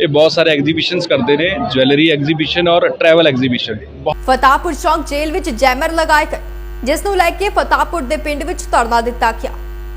ਇਹ ਬਹੁਤ ਸਾਰੇ ਐਗਜ਼ੀਬਿਸ਼ਨਸ ਕਰਦੇ ਨੇ। ਜੁਐਲਰੀ ਐਗਜ਼ੀਬਿਸ਼ਨ ਔਰ ਟਰੈਵਲ ਐਗਜ਼ੀਬਿਸ਼ਨ ਫਤਾਪੁਰ ਚੌਂਕ ਜੇਲ੍ਹ ਵਿੱਚ ਜੈਮਰ ਗਏ ਜਿਸ ਨੂੰ ਲੈ ਕੇ ਫਤਾਪੁਰ ਦੇ ਪਿੰਡ ਵਿੱਚ ਧਰਨਾ ਦਿੱਤਾ ਗਿਆ।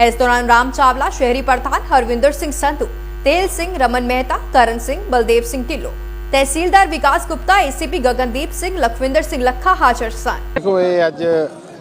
ਇਸ ਦੌਰਾਨ ਰਾਮ ਚਾਵਲਾ ਸ਼ਹਿਰੀ ਪ੍ਰਧਾਨ ਹਰਵਿੰਦਰ ਸਿੰਘ ਸੰਧੂ ਤੇਲ ਸਿੰਘ ਰਮਨ ਮਹਿਤਾ ਕਰਨ ਸਿੰਘ ਬਲਦੇਵ ਸਿੰਘ ਢਿੱਲੋਂ ਤਹਿਸੀਲਦਾਰ ਵਿਕਾਸ ਗੁਪਤਾ ਏਸੀਪੀ ਗਗਨਦੀਪ ਸਿੰਘ ਲਖਵਿੰਦਰ ਸਿੰਘ ਲੱਖਾ ਹਾਜ਼ਰ ਸਨ। ਦੇਖੋ ਇਹ ਅੱਜ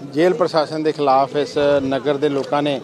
ਜੇਲ੍ਹ ਪ੍ਰਸ਼ਾਸਨ ਦੇ ਖਿਲਾਫ ਇਸ ਨਗਰ ਦੇ ਲੋਕਾਂ ਨੇ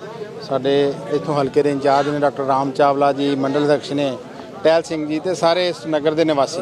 ਸਾਡੇ ਇੱਥੋਂ ਹਲਕੇ ਦੇ ਇੰਚਾਰਜ ਨੇ ਡਾਕਟਰ ਰਾਮ ਚਾਵਲਾ ਜੀ, ਮੰਡਲ ਅਧਿਕਸ਼ ਨੇ, ਟਹਿਲ ਸਿੰਘ ਜੀ ਤੇ ਸਾਰੇ ਇਸ ਨਗਰ ਦੇ ਨਿਵਾਸੀ।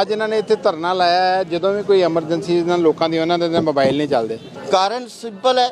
ਅੱਜ ਇਹਨਾਂ ਨੇ ਇੱਥੇ ਧਰਨਾ ਲਾਇਆ ਹੈ, ਜਦੋਂ ਵੀ ਕੋਈ ਐਮਰਜੈਂਸੀ ਨਾਲ ਲੋਕਾਂ ਦੀ, ਉਹਨਾਂ ਦੇ ਮੋਬਾਈਲ ਨਹੀਂ ਚੱਲਦੇ। ਕਾਰਨ ਸਿੰਪਲ ਹੈ,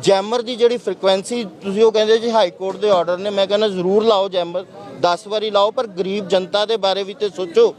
ਜੈਮਰ ਦੀ ਜਿਹੜੀ ਫ੍ਰੀਕੁਐਂਸੀ ਤੁਸੀਂ ਉਹ ਕਹਿੰਦੇ ਜੀ ਹਾਈ ਕੋਰਟ ਦੇ ਆਰਡਰ ਨੇ, ਮੈਂ ਕਹਿੰਦਾ ਜ਼ਰੂਰ ਲਾਓ ਜੈਮਰ 10 ਵਾਰੀ ਲਾਓ, ਪਰ ਗਰੀਬ ਜਨਤਾ ਦੇ ਬਾਰੇ ਵੀ ਤੇ ਸੋਚੋ।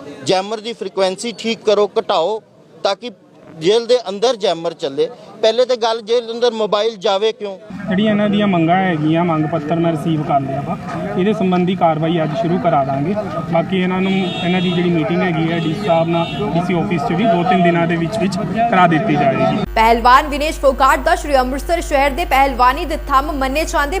ਜੈਮਰ ਦੀ ਫ੍ਰੀਕੁਐਂਸੀ ਠੀਕ ਕਰੋ, ਘਟਾਓ, ਤਾਂ ਕਿ ਜੇਲ੍ਹ ਦੇ ਅੰਦਰ ਜੈਮਰ ਚੱਲੇ। ਪਹਿਲੇ ਤੇ ਗੱਲ ਜੇਲ੍ਹ ਅੰਦਰ ਮੋਬਾਈਲ ਜਾਵੇ ਕਿਉਂ? ਜਿਹੜੀਆਂ ਇਹਨਾਂ ਦੀਆਂ ਮੰਗਾਂ ਹੈਗੀਆਂ ਮੰਗ ਪੱਤਰ ਮੈਂ ਰਿਸੀਵ ਕਰ ਲਿਆ ਵਾ। ਇਹਦੇ ਸੰਬੰਧੀ ਕਾਰਵਾਈ ਅੱਜ ਸ਼ੁਰੂ ਕਰਾ ਦਾਂਗੇ। ਬਾਕੀ ਇਹਨਾਂ ਨੂੰ ਇਹਨਾਂ ਦੀ ਜਿਹੜੀ ਮੀਟਿੰਗ ਹੈਗੀ ਹੈ ਡੀ ਸਾਹਿਬ ਨਾਲ ਡੀਸੀ ਆਫਿਸ 'ਚ ਵੀ ਦੋ ਤਿੰਨ ਦਿਨਾਂ ਦੇ ਵਿੱਚ ਵਿੱਚ ਕਰਾ ਦਿੱਤੀ ਜਾਏਗੀ। ਪਹਿਲਵਾਨ ਵਿਨੇਸ਼ ਫੋਗਾਟ ਦਾ ਸ਼੍ਰੀ ਅੰਮ੍ਰਿਤਸਰ ਸ਼ਹਿਰ ਦੇ ਪਹਿਲਵਾਨੀ ਦੇ ਥੰਮ ਮੰਨੇ ਜਾਂਦੇ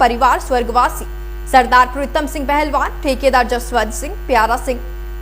ਪਰਿਵਾਰ ਸਵਰਗਵਾਸੀ। ਸਰਦਾਰ ਪ੍ਰੀਤਮ ਸਿੰਘ ਪਹਿਲਵਾਨ ਠੇਕੇਦਾਰ ਜਸਵੰਤ ਸਿੰਘ ਪਿਆਰਾ ਸਿੰਘ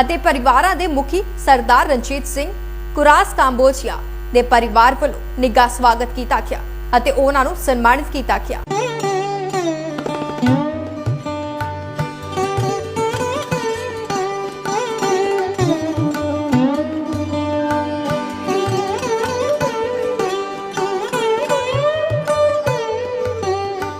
ਅਤੇ ਪਰਿਵਾਰਾਂ ਦੇ ਮੁਖੀ ਸਰਦਾਰ ਰਣਜੀਤ ਸਿੰਘ ਕੁਰਾਸ ਕਾਂਬੋਜੀਆ ਦੇ ਪਰਿਵਾਰ ਵੱਲੋਂ ਨਿੱਘਾ ਸਵਾਗਤ ਕੀਤਾ ਗਿਆ ਅਤੇ ਉਹਨਾਂ ਨੂੰ ਸਨਮਾਨਿਤ ਕੀਤਾ ਗਿਆ।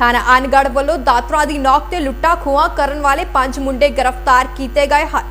ਥਾਣਾ ਅਨਗੜ ਵੱਲੋਂ ਦਾਤਰਾ ਦੀ ਨੌਕ ਤੇ ਲੁੱਟਾ ਖੋਹਾਂ ਕਰਨ ਵਾਲੇ ਪੰਜ ਮੁੰਡੇ ਗ੍ਰਿਫਤਾਰ ਕੀਤੇ ਗਏ ਹਨ।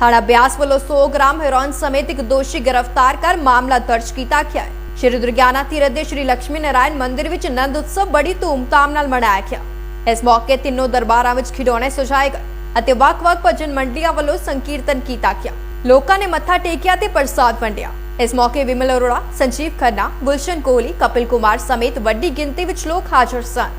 ਥਾਣਾ ਬਿਆਸ ਵੱਲੋਂ 100 ਗ੍ਰਾਮ ਹੈਰੋਇਨ ਸਮੇਤ ਇੱਕ ਦੋਸ਼ੀ ਗ੍ਰਿਫਤਾਰ ਕਰ ਮਾਮਲਾ ਦਰਜ ਕੀਤਾ ਗਿਆ ਹੈ। ਸ਼੍ਰੀ ਦੁਰਗਿਆਨਾ ਤੀਰਥ ਦੇ ਸ਼੍ਰੀ ਲక్ష్ਮੀ ਨਾਰਾਇਣ ਮੰਦਿਰ ਵਿੱਚ ਨੰਦ ਉਤਸਵ ਬੜੀ ਧੂਮਧਾਮ ਨਾਲ ਮਨਾਇਆ ਗਿਆ। ਇਸ ਮੌਕੇ ਤਿੰਨੋਂ ਦਰਬਾਰਾਂ ਵਿੱਚ ਖਿਡੌਣੇ ਸਜਾਏ ਗਏ ਅਤੇ ਵੱਖ-ਵੱਖ ਭਜਨ ਮੰਡਲੀਆਂ ਵੱਲੋਂ ਸੰਕੀਰਤਨ ਕੀਤਾ ਗਿਆ। ਲੋਕਾਂ ਨੇ ਮੱਥਾ ਟੇਕਿਆ ਤੇ ਪ੍ਰਸਾਦ ਵੰਡਿਆ। ਇਸ ਮੌਕੇ ਵਿਮਲ ਅਰੋੜਾ, ਸੰਜੀਵ ਖੰਨਾ, ਗੁਲਸ਼ਨ ਕੋਹਲੀ, ਕਪਿਲ ਕੁਮਾਰ ਸਮੇਤ ਵੱਡੀ ਗਿਣਤੀ ਵਿੱਚ ਲੋਕ ਹਾਜ਼ਰ ਸਨ।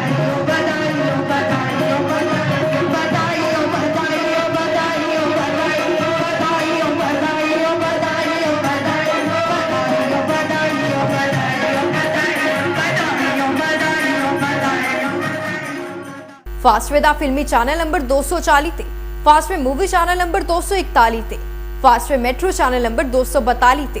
ਫਾਸਟਵੇ ਦਾ ਫਿਲਮੀ ਚੈਨਲ ਨੰਬਰ 240 ਤੇ ਫਾਸਟਵੇ ਮੂਵੀ ਚੈਨਲ ਨੰਬਰ 241 ਤੇ। ਫਾਸਟਵੇ ਮੈਟਰੋ ਚੈਨਲ ਨੰਬਰ 242 ਤੇ।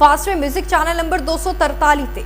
ਫਾਸਟਵੇ 뮤직 ਚੈਨਲ ਨੰਬਰ 243 ਤੇ।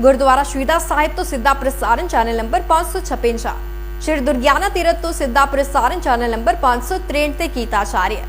ਗੁਰਦੁਆਰਾ ਸ਼ਹੀਦਾ ਸਾਹਿਬ ਤੋਂ ਸਿੱਧਾ ਪ੍ਰਸਾਰਣ ਚੈਨਲ ਨੰਬਰ 556 ਸ਼੍ਰੀ ਦੁਰਗਿਆਨਾ ਤੀਰਥ ਤੋਂ ਸਿੱਧਾ ਪ੍ਰਸਾਰਣ ਚੈਨਲ ਨੰਬਰ 563 ਤੇ ਕੀਤਾ ਜਾ ਰਿਹਾ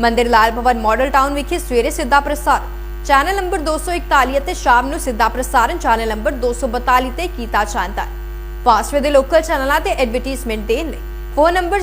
ਮੰਦਿਰ ਲਾਲ ਭਵਨ ਮਾਡਲ ਟਾਊਨ ਵਿਖੇ ਸਵੇਰੇ ਸਿੱਧਾ ਪ੍ਰਸਾਰਣ ਚੈਨਲ ਨੰਬਰ 241 ਅਤੇ ਸ਼ਾਮ ਨੂੰ ਸਿੱਧਾ ਪ੍ਰਸਾਰਣ ਚੈਨਲ ਨੰਬਰ 242 ਤੇ ਕੀਤਾ ਜਾਂਦਾ ਹੈ। ਫਾਸਟਵੇ ਦੇ ਲੋਕਲ ਚੈਨਲਾਂ ਤੇ ਐਡਵਰਟਾਈਜ਼ਮੈਂਟ ਦੇਣ ਲਈ ਫੋਨ ਨੰਬਰ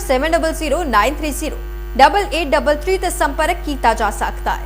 7009308833 ਤੇ ਸੰਪਰਕ ਕੀਤਾ ਜਾ ਸਕਦਾ ਹੈ।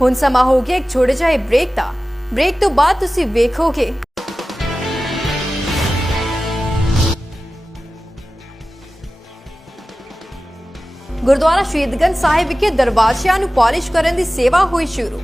ਹੁਣ ਸਮਾਂ ਹੋ ਗਿਆ ਇੱਕ ਛੋਟੇ ਜਿਹੇ ਬ੍ਰੇਕ ਦਾ। ਬ੍ਰੇਕ ਤੋਂ ਬਾਅਦ ਤੁਸੀਂ ਵੇਖੋਗੇ। ਗੁਰਦੁਆਰਾ ਸ਼ਹੀਦਗੰਜ ਸਾਹਿਬ ਵਿਖੇ ਦਰਵਾਜ਼ਿਆਂ ਨੂੰ ਪਾਲਿਸ਼ ਕਰਨ ਦੀ ਸੇਵਾ ਹੋਈ ਸ਼ੁਰੂ।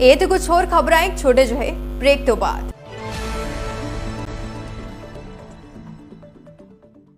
ਇਹ ਤੇ ਕੁਝ ਹੋਰ ਖਬਰਾਂ ਇੱਕ ਛੋਟੇ ਜਿਹੇ ਬ੍ਰੇਕ ਤੋਂ ਬਾਅਦ।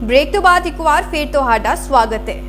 ਬ੍ਰੇਕ ਤੋਂ ਬਾਅਦ ਇੱਕ ਵਾਰ ਫੇਰ ਤੁਹਾਡਾ ਸਵਾਗਤ ਹੈ।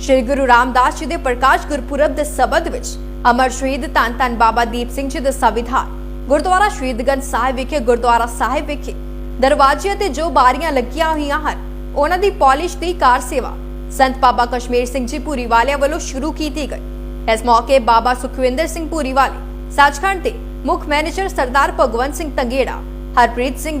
ਸ਼੍ਰੀ ਗੁਰੂ ਰਾਮਦਾਸ ਜੀ ਦੇ ਪ੍ਰਕਾਸ਼ ਗੁਰਪੁਰਬ ਦੇ ਸਬਦ ਵਿੱਚ ਅਮਰ ਸ਼ਹੀਦ ਧੰਨ ਧੰਨ ਬਾਬਾ ਦੀਪ ਸਿੰਘ ਜੀ ਦਾ ਸੰਵਿਧਾਨ, ਗੁਰਦੁਆਰਾ ਸ਼ਹੀਦਗੰਜ ਸਾਹਿਬ ਵਿਖੇ, ਗੁਰਦੁਆਰਾ ਸਾਹਿਬ ਵਿਖੇ ਦਰਵਾਜ਼ੇ ਤੇ ਜੋ ਬਾਰੀਆਂ ਲੱਗੀਆਂ ਹੋਈਆਂ ਹਨ, ਉਹਨਾਂ ਦੀ ਪਾਲਿਸ਼ ਦੀ ਕਾਰ ਸੇਵਾ ਸੰਤ ਬਾਬਾ ਕਸ਼ਮੀਰ ਸਿੰਘ ਜੀ ਪੂਰੀ ਵਾਲਿਆਂ ਵੱਲੋਂ ਸ਼ੁਰੂ ਕੀਤੀ ਗਈ। ਇਸ ਮੌਕੇ ਬਾਬਾ ਸੁਖਵਿੰਦਰ ਸਿੰਘ ਪੂਰੀ ਵਾਲੇ, ਸੱਚਖੰਡ ਦੇ ਮੁੱਖ manager Sardar Bhagwant Singh Tangera, Harpreet Singh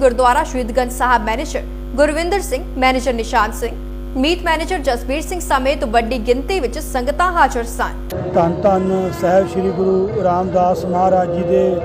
Gurdwara Shahidganj Sahib manager Gurvinder Singh manager Nishan Singh. ਮੀਤ ਮੈਨੇਜਰ ਜਸਬੀਰ ਸਿੰਘ ਸਮੇਤ ਵੱਡੀ ਗਿਣਤੀ ਵਿੱਚ ਸੰਗਤਾਂ ਹਾਜ਼ਰ ਸਨ। ਧੰਨ ਧੰਨ ਸਾਹਿਬ ਸ੍ਰੀ ਗੁਰੂ ਰਾਮਦਾਸ ਮਹਾਰਾਜ ਜੀ ਦੇ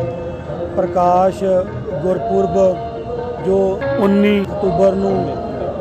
ਪ੍ਰਕਾਸ਼ ਗੁਰਪੁਰਬ, ਜੋ 19 ਅਕਤੂਬਰ ਨੂੰ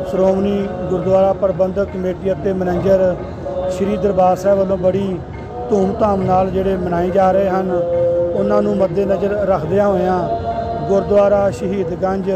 ਸ਼੍ਰੋਮਣੀ ਗੁਰਦੁਆਰਾ ਪ੍ਰਬੰਧਕ ਕਮੇਟੀ ਅਤੇ ਮੈਨੇਜਰ ਸ੍ਰੀ ਦਰਬਾਰ ਸਾਹਿਬ ਵੱਲੋਂ ਬੜੀ ਧੂਮ-ਧਾਮ ਨਾਲ ਜਿਹੜੇ ਮਨਾਏ ਜਾ ਰਹੇ ਹਨ, ਉਹਨਾਂ ਨੂੰ ਮੱਦੇਨਜ਼ਰ ਰੱਖਦਿਆਂ ਹੋਇਆਂ ਗੁਰਦੁਆਰਾ ਸ਼ਹੀਦਗੰਜ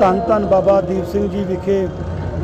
ਧੰਨ ਧੰਨ ਬਾਬਾ ਦੀਪ ਸਿੰਘ ਜੀ ਵਿਖੇ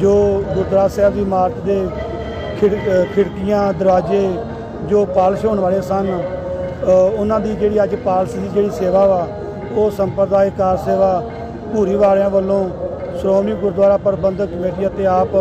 ਜੋ ਗੁਰਦੁਆਰਾ ਸਾਹਿਬ ਦੀ ਇਮਾਰਤ ਦੇ ਖਿੜ- ਖਿੜਕੀਆਂ, ਦਰਵਾਜ਼ੇ ਜੋ ਪਾਲਿਸ਼ ਹੋਣ ਵਾਲੇ ਸਨ ਉਹਨਾਂ ਦੀ ਜਿਹੜੀ ਅੱਜ ਪਾਲਸ ਦੀ ਜਿਹੜੀ ਸੇਵਾ ਵਾ, ਉਹ ਸੰਪਰਦਾਇ ਕਾਰ ਸੇਵਾ ਭੂਰੀ ਵਾਲਿਆਂ ਵੱਲੋਂ ਸ਼੍ਰੋਮਣੀ ਗੁਰਦੁਆਰਾ ਪ੍ਰਬੰਧਕ ਕਮੇਟੀ ਅਤੇ ਆਪ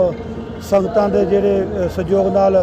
ਸੰਗਤਾਂ ਦੇ ਜਿਹੜੇ ਸਹਿਯੋਗ ਨਾਲ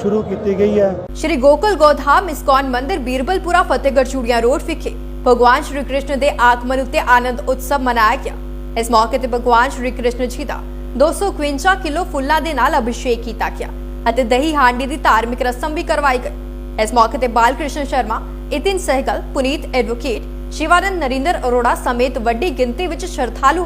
ਸ਼ੁਰੂ ਕੀਤੀ ਗਈ ਹੈ। ਸ਼੍ਰੀ ਗੋਕਲ ਗੋਧਾਮ ਇਸਕॉन ਮੰਦਿਰ ਬੀਰਬਲਪੁਰਾ ਫਤਿਹਗੜ੍ਹ ਚੂੜੀਆਂ ਰੋਡ ਵਿਖੇ ਭਗਵਾਨ ਸ਼੍ਰੀ ਕ੍ਰਿਸ਼ਨ ਦੇ ਆਗਮਨ ਉੱਤੇ ਆਨੰਦ ਉਤਸਵ ਮਨਾਇਆ ਗਿਆ। ਇਸ ਮੌਕੇ ਤੇ ਭਗਵਾਨ ਸ਼੍ਰੀ ਕ੍ਰਿਸ਼ਨ ਜੀ ਦਾ 251 ਕਿਲੋ ਫੁੱਲਾਂ ਦੇ ਨਾਲ ਅਭਿਸ਼ੇਕ ਕੀਤਾ ਗਿਆ ਅਤੇ ਦਹੀਂ ਹਾਂਡੀ ਦੀ ਧਾਰਮਿਕ ਰਸਮ ਵੀ ਕਰਵਾਈ ਗਈ ਇਸ ਮੌਕੇ ਤੇ ਬਾਲ ਕ੍ਰਿਸ਼ਨ ਸ਼ਰਮਾ ਇਤਿਨ ਸਹਿਗਲ ਪੁਨੀਤ ਐਡਵੋਕੇਟ शिवानंद नरेंद्र अरोड़ा समेत बड़ी गिनती ਵਿੱਚ ਸ਼ਰਧਾਲੂ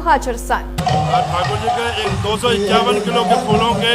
ਹਾਜ਼ਰ ਸਨ ठाकुर जी के एक दो सौ इक्यावन किलो के फूलों के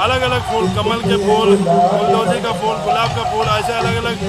अलग अलग फूल कमल के फूल गुलदौजी का फूल गुलाब का फूल ऐसे अलग अलग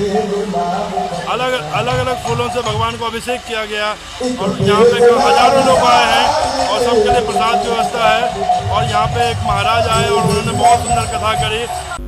अलग अलग अलग फूलों से भगवान को अभिषेक किया गया और यहाँ पे हजारों लोग आए हैं और सबके लिए प्रसाद की व्यवस्था है और यहाँ पे एक महाराज आए और उन्होंने बहुत सुंदर कथा करी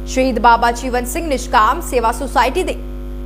ਸ਼ਹੀਦ ਬਾਬਾ ਜੀਵਨ ਸਿੰਘ ਨਿਸ਼ਕਾਮ ਸੇਵਾ ਸੁਸਾਇਟੀ ਦੇ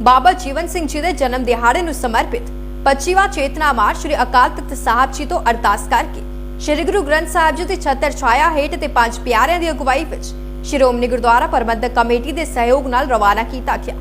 ਬਾਬਾ ਜੀਵਨ ਸਿੰਘ ਜੀ ਦੇ ਜਨਮ ਦਿਹਾੜੇ ਨੂੰ ਸਮਰਪਿਤ 25ਵਾਂ ਚੇਤਨਾ ਮਾਰਚ ਸ੍ਰੀ ਅਕਾਲ ਤਖਤ ਸਾਹਿਬ ਜੀ ਤੋਂ ਅਰਦਾਸ ਕਰਕੇ ਸ੍ਰੀ ਗੁਰੂ ਗ੍ਰੰਥ ਸਾਹਿਬ ਜੀ ਦੀ ਛਤਰ ਛਾਇਆ ਹੇਠ ਤੇ ਪੰਜ ਪਿਆਰਿਆਂ ਦੀ ਅਗਵਾਈ ਵਿੱਚ ਸ਼੍ਰੋਮਣੀ ਗੁਰਦੁਆਰਾ ਪ੍ਰਬੰਧਕ ਕਮੇਟੀ ਦੇ ਸਹਿਯੋਗ ਨਾਲ ਰਵਾਨਾ ਕੀਤਾ ਗਿਆ।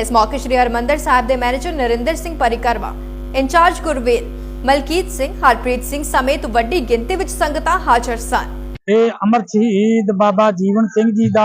ਇਸ ਮੌਕੇ ਸ੍ਰੀ ਹਰਮੰਦਰ ਸਾਹਿਬ ਦੇ ਮੈਨੇਜਰ ਨਰਿੰਦਰ ਸਿੰਘ ਪਰਿਕਰਮਾ, ਇੰਚਾਰਜ ਗੁਰਵੇਲ ਮਲਕੀਤ ਸਿੰਘ, ਹਰਪ੍ਰੀਤ ਸਿੰਘ ਸਮੇਤ ਵੱਡੀ ਗਿਣਤੀ ਵਿੱਚ ਸੰਗਤਾਂ ਹਾਜ਼ਰ ਸਨ। ਇਹ ਅਮਰ ਸ਼ਹੀਦ ਬਾਬਾ ਜੀਵਨ ਸਿੰਘ ਜੀ ਦਾ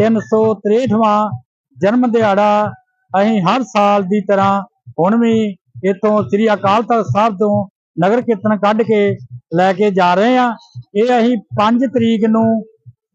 363ਵਾਂ ਜਨਮ ਦਿਹਾੜਾ ਅਸੀਂ ਹਰ ਸਾਲ ਦੀ ਤਰ੍ਹਾਂ ਹੁਣ ਵੀ ਇਤੋਂ ਸ੍ਰੀ ਅਕਾਲ ਤਖਤ ਸਾਹਿਬ ਤੋਂ ਨਗਰ ਕੀਰਤਨ ਕੱਢ ਕੇ ਲੈ ਕੇ ਜਾ ਰਹੇ ਆ ਇਹ ਅਸੀਂ 5 ਤਰੀਕ ਨੂੰ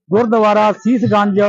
ਗੁਰਦੁਆਰਾ ਸੀਸਗੰਜ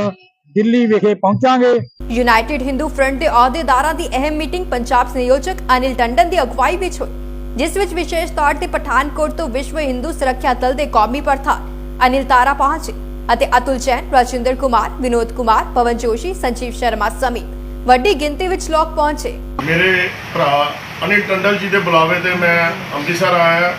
ਦਿੱਲੀ ਵਿਖੇ ਪਹੁੰਚਾਂਗੇ। ਯੂਨਾਈਟਿਡ ਹਿੰਦੂ ਫਰੰਟ ਦੇ ਅਹੁਦੇਦਾਰਾਂ ਦੀ ਅਹਿਮ ਮੀਟਿੰਗ ਪੰਜਾਬ ਸੰਯੋਜਕ ਅਨਿਲ ਟੰਡਨ ਦੀ ਅਗਵਾਈ ਵਿੱਚ ਹੋਈ ਜਿਸ ਵਿੱਚ ਵਿਸ਼ੇਸ਼ ਤੌਰ ਤੇ ਪਠਾਨਕੋਟ ਤੋਂ ਵਿਸ਼ਵ ਹਿੰਦੂ ਸੁਰੱਖਿਆ ਦਲ ਦੇ ਕੌਮੀ ਪ੍ਰਧਾਨ ਅਨਿਲ ਤਾਰਾ ਪਹੁੰਚੇ ਅਤੇ ਅਤੁਲ ਜੈਨ ਰਾਜਿੰਦਰ ਕੁਮਾਰ ਵਿਨੋਦ ਕੁਮਾਰ ਪਵਨ ਜੋਸ਼ੀ ਸੰਜੀਵ ਸ਼ਰਮਾ ਸਮੇਤ ਵੱਡੀ ਗਿਣਤੀ ਵਿੱਚ ਲੋਕ ਪਹੁੰਚੇ। ਮੇਰੇ ਭਰਾ ਅਨਿਲ ਟੰਡਲ ਜੀ ਦੇ ਬੁਲਾਵੇ ਤੇ ਮੈਂ ਅੰਮ੍ਰਿਤਸਰ ਆਇਆ।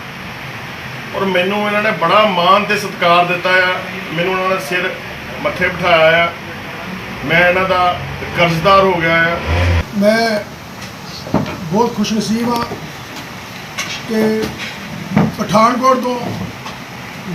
ਔਰ ਮੈਨੂੰ ਇਹਨਾਂ ਨੇ ਬੜਾ ਮਾਣ ਤੇ ਸਤਿਕਾਰ ਦਿੱਤਾ ਆ। ਮੈਨੂੰ ਉਹਨਾਂ ਨੇ ਸਿਰ ਮੱਥੇ ਬਿਠਾਇਆ ਆ। ਮੈਂ ਇਹਨਾਂ ਦਾ ਕਰਜ਼ਦਾਰ ਹੋ ਗਿਆ ਆ। ਮੈਂ ਬਹੁਤ ਖੁਸ਼ਨਸੀਬ ਹਾਂ ਕਿ ਪਠਾਨਕੋਟ ਤੋਂ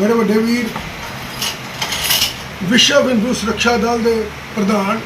ਮੇਰੇ ਵੱਡੇ ਵੀਰ ਵਿਸ਼ਵ ਹਿੰਦੂ ਸੁਰੱਖਿਆ ਦਲ ਦੇ ਪ੍ਰਧਾਨ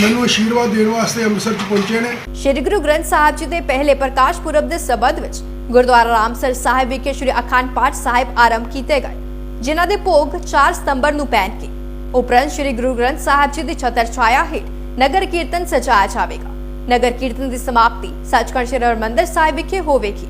ਮੈਨੂੰ ਆਸ਼ੀਰਵਾਦ ਦੇਣ ਵਾਸਤੇ ਅੰਮ੍ਰਿਤਸਰ 'ਚ ਪਹੁੰਚੇ ਨੇ। ਸ਼੍ਰੀ ਗੁਰੂ ਗ੍ਰੰਥ ਸਾਹਿਬ ਜੀ ਦੇ ਪਹਿਲੇ ਪ੍ਰਕਾਸ਼ ਪੁਰਬ ਦੇ ਸਬੰਧ ਵਿੱਚ ਗੁਰਦੁਆਰਾ ਰਾਮਸਰ ਸਾਹਿਬ ਵਿਖੇ ਸ਼੍ਰੀ ਅਖੰਡ ਪਾਠ ਸਾਹਿਬ ਆਰੰਭ ਕੀਤੇ ਗਏ ਜਿਨ੍ਹਾਂ ਦੇ ਭੋਗ 4 ਸਤੰਬਰ ਨੂੰ ਪੈਣਗੇ ਉਪਰੰਤ ਸ਼੍ਰੀ ਗੁਰੂ ਗ੍ਰੰਥ ਸਾਹਿਬ ਜੀ ਦੀ ਛਤਰ ਛਾਇਆ ਹੇਠ ਨਗਰ ਕੀਰਤਨ ਸਜਾਇਆ ਜਾਵੇਗਾ। ਨਗਰ ਕੀਰਤਨ ਦੀ ਸਮਾਪਤੀ ਸੱਚਖੰਡ ਸ਼੍ਰੀ ਹਰਿਮੰਦਰ ਸਾਹਿਬ ਵਿਖੇ ਹੋਵੇਗੀ।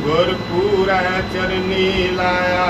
ਗੁਰਪੂਰੈ ਚਰਨੀ ਲਾਇਆ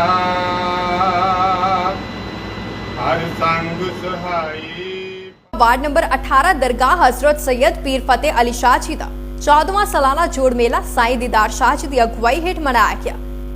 ਹਰ ਸੰਗ ਸਹਾਈ। ਵਾਰਡ ਨੰਬਰ 18 ਦਰਗਾਹ ਹਜ਼ਰਤ ਸੈਯਦ ਪੀਰ ਫਤਿਹ ਅਲੀ ਸ਼ਾਹ ਜੀ ਦਾ 14ਵਾਂ ਸਾਲਾਨਾ ਜੋੜ ਮੇਲਾ ਸਾਈਂ ਦੀਦਾਰ ਸ਼ਾਹ ਜੀ ਦੀ ਅਗਵਾਈ ਹੇਠ ਮਨਾਇਆ ਗਿਆ,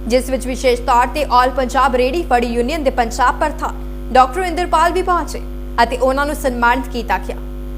ਜਿਸ ਵਿੱਚ ਵਿਸ਼ੇਸ਼ ਤੌਰ ਤੇ ਆਲ ਪੰਜਾਬ ਰੇੜੀ ਫੜੀ ਯੂਨੀਅਨ ਦੇ ਪੰਜਾਬ ਪ੍ਰਧਾਨ ਡਾਕਟਰ ਇੰਦਰਪਾਲ ਵੀ ਪਹੁੰਚੇ ਅਤੇ ਉਹਨਾਂ ਨੂੰ ਸਨਮਾਨਿਤ ਕੀਤਾ ਗਿਆ।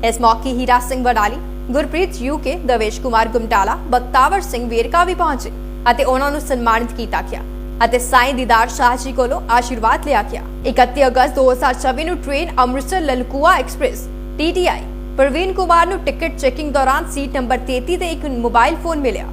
ਇਸ ਮੌਕੇ ਹੀਰਾ ਸਿੰਘ ਵਡਾਲੀ, ਗੁਰਪ੍ਰੀਤ ਯੂਕੇ ਦਵੇਸ਼ ਕੁਮਾਰ ਗੁਮਟਾਲਾ ਬਖਤਾਵਰ ਸਿੰਘ ਵੇਰਕਾ ਵੀ ਪਹੁੰਚੇ ਅਤੇ ਉਹਨਾਂ ਨੂੰ ਸਨਮਾਨਿਤ ਕੀਤਾ ਗਿਆ ਅਤੇ ਸਾਈਂ ਦੀਦਾਰ ਸ਼ਾਹ ਜੀ ਕੋਲੋਂ ਆਸ਼ੀਰਵਾਦ ਲਿਆ ਗਿਆ। 31 ਅਗਸਤ 2024 ਨੂੰ train Amritsar Lalkuan express TTI Parveen Kumar ਨੂੰ ਟਿਕਟ ਚੈਕਿੰਗ ਦੌਰਾਨ ਸੀਟ ਨੰਬਰ 33 ਤੇ ਇੱਕ ਮੋਬਾਈਲ ਫੋਨ ਮਿਲਿਆ।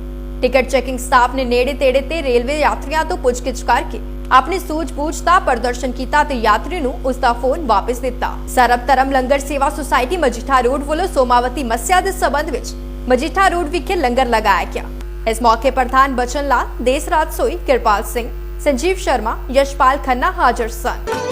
ਟਿਕਟ ਚੈਕਿੰਗ ਸਟਾਫ ਨੇ ਨੇੜੇ ਤੇੜੇ ਤੇ ਰੇਲਵੇ ਯਾਤਰੀਆਂ ਤੋਂ ਪੁੱਛਗਿੱਛ ਕਰਕੇ ਆਪਣੀ ਸੂਝ-ਬੂਝ ਦਾ ਪ੍ਰਦਰਸ਼ਨ ਕੀਤਾ ਤੇ ਯਾਤਰੀ ਨੂੰ ਉਸ ਦਾ ਫੋਨ ਵਾਪਸ ਦਿੱਤਾ। ਸਰਬ ਧਰਮ ਲੰਗਰ ਸੇਵਾ ਸੁਸਾਇਟੀ ਮਜੀਠਾ ਰੋਡ ਵੱਲੋਂ ਸੋਮਾਵਤੀ ਮੱਸਿਆ ਦੇ ਸਬੰਧ ਵਿੱਚ ਮਜੀਠਾ ਰੋਡ ਵਿਖੇ ਲੰਗਰ ਲਗਾਇਆ ਗਿਆ। ਇਸ ਮੌਕੇ ਪ੍ਰਧਾਨ ਬਚਨ ਲਾਲ ਦੇਸਰਾਜ ਸੋਈ, ਕਿਰਪਾਲ ਸਿੰਘ, ਸੰਜੀਵ ਸ਼ਰਮਾ, ਯਸ਼ਪਾਲ ਖੰਨਾ ਹਾਜ਼ਰ ਸਨ।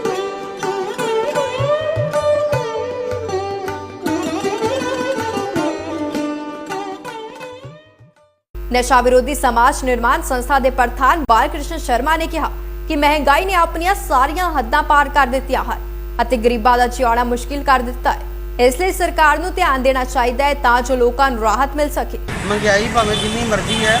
ਨਸ਼ਾ ਵਿਰੋਧੀ ਸਮਾਜ ਨਿਰਮਾਣ ਸੰਸਥਾ ਦੇ ਪ੍ਰਧਾਨ ਬਾਲਕ੍ਰਿਸ਼ਨ ਸ਼ਰਮਾ ਨੇ ਕਿਹਾ ਕਿ ਮਹਿੰਗਾਈ ਨੇ ਆਪਣੀਆਂ ਸਾਰੀਆਂ ਹੱਦਾਂ ਪਾਰ ਕਰ ਦਿੱਤੀਆਂ ਹਨ ਅਤੇ ਗਰੀਬਾਂ ਦਾ ਜਿਉਣਾ ਮੁਸ਼ਕਿਲ ਕਰ ਦਿੱਤਾ ਹੈ। ਇਸ ਲਈ ਸਰਕਾਰ ਨੂੰ ਧਿਆਨ ਦੇਣਾ ਚਾਹੀਦਾ ਹੈ ਤਾਂ ਜੋ ਲੋਕਾਂ ਨੂੰ ਰਾਹਤ ਮਿਲ ਸਕੇ। ਮਹਿੰਗਾਈ ਭਾਵੇਂ ਜਿੰਨੀ ਮਰਜ਼ੀ ਹੈ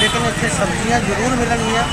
ਲੇਕਿਨ ਇੱਥੇ ਸਬਜ਼ੀਆਂ ਜ਼ਰੂਰ ਮਿਲਣਗੀਆਂ।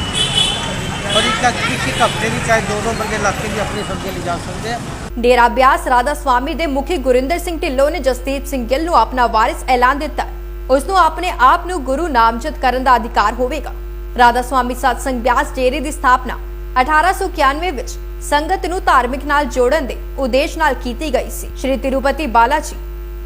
ਔਰ ਇੱਕ ਇੱਕ ਇੱਕ ਹਫ਼ਤੇ ਵੀ ਚਾਹੇ ਦੋ ਦੋ ਬੰਦੇ ਲੱਗ ਕੇ ਵੀ ਆਪਣੀ ਸਬਜ਼ੀਆਂ ਲਿਜਾ ਸਕਦੇ ਆ। ਡੇਰਾ ਬਿਆਸ ਰਾਧਾ ਸਵਾਮੀ ਦੇ ਮੁਖੀ ਗੁਰਿੰਦਰ ਸਿੰਘ ਢਿੱਲੋਂ ਨੇ ਜਸਦੀਪ ਸਿੰਘ ਗਿੱਲ ਨੂੰ ਆਪਣਾ ਵਾਰਿਸ ਐਲਾਨ ਦਿੱਤਾ ਉਸ ਨੂੰ ਆਪਣੇ ਆਪ ਨੂੰ ਗੁਰੂ ਨਾਮਜ਼ਦ ਕਰਨ ਦਾ ਅਧਿਕਾਰ ਹੋਵੇਗਾ। ਰਾਧਾ ਸਵਾਮੀ ਸਤਸੰਗ ਬਿਆਸ ਡੇਰੇ ਦੀ ਸਥਾਪਨਾ 1891 ਵਿੱਚ ਸੰਗਤ ਨੂੰ ਧਾਰਮਿਕ ਨਾਲ ਜੋੜਨ ਦੇ ਉਦੇਸ਼ ਨਾਲ ਕੀਤੀ ਗਈ ਸੀ। ਸ਼੍ਰੀ ਤਿਰੂਪਤੀ ਬਾਲਾਜੀ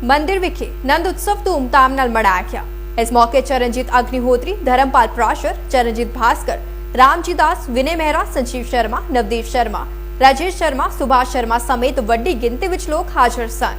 ਮੰਦਿਰ ਵਿਖੇ ਨੰਦ ਉਤਸਵ ਧੂਮਧਾਮ ਨਾਲ ਮਨਾਇਆ ਗਿਆ। ਇਸ ਮੌਕੇ ਚਰਨਜੀਤ ਅਗਨੀਹੋਤਰੀ, ਧਰਮਪਾਲ ਪ੍ਰਾਸ਼ਰ, ਚਰਨਜੀਤ ਭਾਸਕਰ, ਰਾਮਜੀ ਦਾਸ, ਵਿਨੇ ਮਹਿਰਾ, ਸੰਜੀਵ ਸ਼ਰਮਾ, ਨਵਦੀਪ ਸ਼ਰਮਾ, ਰਾਜੇਸ਼ ਸ਼ਰਮਾ, ਸੁਭਾਸ਼ ਸ਼ਰਮਾ ਸਮੇਤ ਵੱਡੀ ਗਿਣਤੀ ਵਿੱਚ ਲੋਕ ਹਾਜ਼ਰ ਸਨ।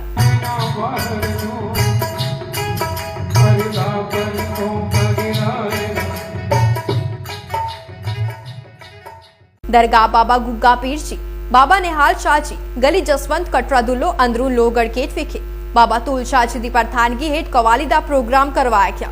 ਦਰਗਾਹ ਬਾਬਾ ਗੁੱਗਾ ਪੀਰ ਜੀ ਬਾਬਾ ਨਿਹਾਲ ਸ਼ਾਹ ਜੀ ਗਲੀ ਜਸਵੰਤ ਕਟਰਾ ਦੁੱਲੋ ਅੰਦਰੂ ਲੋਗੜ ਗੇਟ ਵਿਖੇ ਬਾਬਾ ਧੂਲ ਸ਼ਾਹ ਜੀ ਦੀ ਪ੍ਰਧਾਨਗੀ ਹੇਠ ਕਵਾਲੀ ਦਾ ਪ੍ਰੋਗਰਾਮ ਕਰਵਾਇਆ ਗਿਆ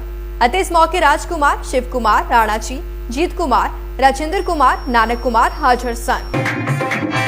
ਅਤੇ ਇਸ ਮੌਕੇ ਰਾਜਕੁਮਾਰ ਸ਼ਿਵ ਕੁਮਾਰ ਰਾਣਾ ਜੀ ਜੀਤ ਕੁਮਾਰ ਰਾਜਿੰਦਰ ਕੁਮਾਰ ਨਾਨਕ ਕੁਮਾਰ ਹਾਜ਼ਰ ਸਨ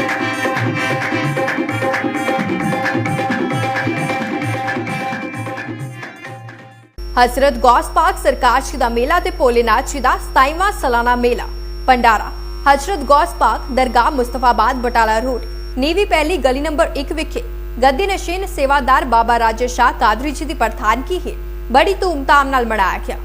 ਹਜ਼ਰਤ ਗੌਸ ਪਾਕ ਸਰਕਾਰ ਜੀ ਦਾ ਮੇਲਾ ਤੇ ਭੋਲੇਨਾਥ ਜੀ ਦਾ 27ਵਾਂ ਸਾਲਾਨਾ ਮੇਲਾ। ਪੰਡਾਰਾ ਹਜ਼ਰਤ ਗੌਸ ਪਾਕ ਦਰਗਾਹ ਮੁਸਤਫਾਬਾਦ ਬਟਾਲਾ ਰੋਡ। ਨੀਵੀ ਪਹਿਲੀ ਗਲੀ ਨੰਬਰ 1 ਵਿਖੇ ਗੱਦੀ ਨਸ਼ੀਨ ਸੇਵਾਦਾਰ ਬਾਬਾ ਰਾਜੇ ਸ਼ਾਹ ਕਾਦਰੀ ਜੀ ਦੀ ਪ੍ਰਧਾਨਗੀ ਹੇਠ ਬੜੀ ਧੂਮਧਾਮ ਨਾਲ ਮਨਾਇਆ ਗਿਆ।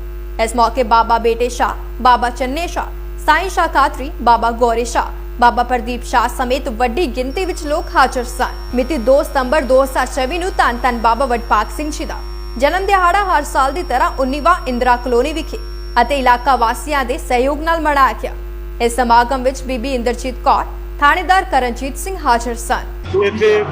ਇਸ ਮੌਕੇ ਬਾਬਾ ਬੇਟੇ ਸ਼ਾਹ, ਬਾਬਾ ਚੰਨੇ ਸ਼ਾਹ, ਸਾਈਂ ਸ਼ਾਹ ਕਾਦਰੀ, ਬਾਬਾ ਗੋਰੇ ਸ਼ਾਹ, ਬਾਬਾ ਪ੍ਰਦੀਪ ਸ਼ਾਹ ਸਮੇਤ ਵੱਡੀ ਗਿਣਤੀ ਵਿੱਚ ਲੋਕ ਹਾਜ਼ਰ ਸਨ। ਮਿਤੀ 2 ਸਤੰਬਰ 2024 ਨੂੰ ਧੰਨ ਧੰਨ ਬਾਬਾ ਵਡਭਾਗ ਸਿੰਘ ਜੀ ਦਾ ਜਨਮ ਦਿਹਾੜਾ ਹਰ ਸਾਲ ਦੀ ਤਰ੍ਹਾਂ 19ਵਾਂ ਇੰਦਰਾ ਕਲੋਨੀ ਵਿਖੇ ਅਤੇ ਇਲਾਕਾ ਵਾਸੀਆਂ ਦੇ ਸਹਿਯੋਗ ਨਾਲ ਮਨਾਇਆ ਗਿਆ। ਇਸ ਸਮਾਗਮ ਵਿੱਚ ਬੀਬੀ ਇੰਦਰਜੀਤ ਕੌਰ, ਥਾਣੇਦਾਰ ਕਰਨਜੀਤ ਸਿੰਘ ਹਾਜ਼ਰ ਸਨ। ਇੱਥੇ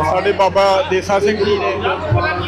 ਸਾਡੇ ਬਾਬਾ ਦੇਸਾ ਸਿੰਘ ਜੀ ਨੇ,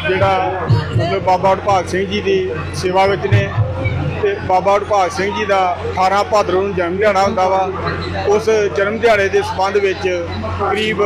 ਜਿਹੜਾ ਬਾਬਾ ਵਡਭਾਗ ਸਿੰਘ ਜੀ ਦੀ ਸੇਵਾ ਵਿੱਚ ਨੇ ਤੇ ਬਾਬਾ ਹਰਪਾਲ ਸਿੰਘ ਜੀ ਦਾ 18 ਭਾਦਰੋਂ ਨੂੰ ਜਨਮ ਦਿਹਾੜਾ ਹੁੰਦਾ ਵਾ। ਉਸ ਜਨਮ ਦਿਹਾੜੇ ਦੇ ਸੰਬੰਧ ਵਿੱਚ ਕਰੀਬ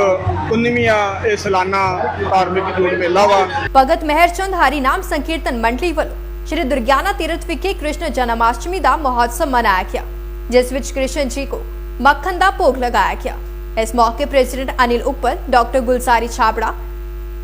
19ਵੀਂ ਇਹ ਸਾਲਾਨਾ ਧਾਰਮਿਕ ਜੋੜ ਮੇਲਾ ਵਾ। ਭਗਤ ਮਹਿਰਚੰਦ ਹਰੀ ਨਾਮ ਸੰਕੀਰਤਨ ਮੰਡਲੀ ਵੱਲੋਂ ਸ਼੍ਰੀ ਦੁਰਗਿਆਨਾ ਤੀਰਥ ਵਿਖੇ ਕ੍ਰਿਸ਼ਨ ਜਨਮਾਸ਼ਟਮੀ ਦਾ ਮਹੋਤਸਵ ਮਨਾਇਆ ਗਿਆ, ਜਿਸ ਵਿੱਚ ਕ੍ਰਿਸ਼ਨ ਜੀ ਕੋ ਮੱਖਣ ਦਾ ਭੋਗ ਲਗਾਇਆ ਗਿਆ। ਇਸ ਮੌਕੇ ਪ੍ਰੈਜ਼ੀਡੈਂਟ ਅਨਿਲ ਉੱਪਰ ਡਾਕਟਰ ਗੁਲਸਾਰੀ ਛਾਬੜਾ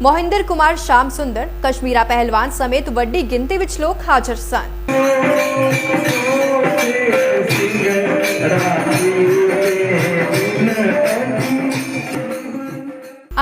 ਮੋਹਿੰਦਰ ਕੁਮਾਰ ਸ਼ਾਮ ਸੁੰਦਰ, ਕਸ਼ਮੀਰਾ ਪਹਿਲਵਾਨ ਸਮੇਤ ਵੱਡੀ ਗਿਣਤੀ ਵਿੱਚ ਲੋਕ ਹਾਜ਼ਰ ਸਨ।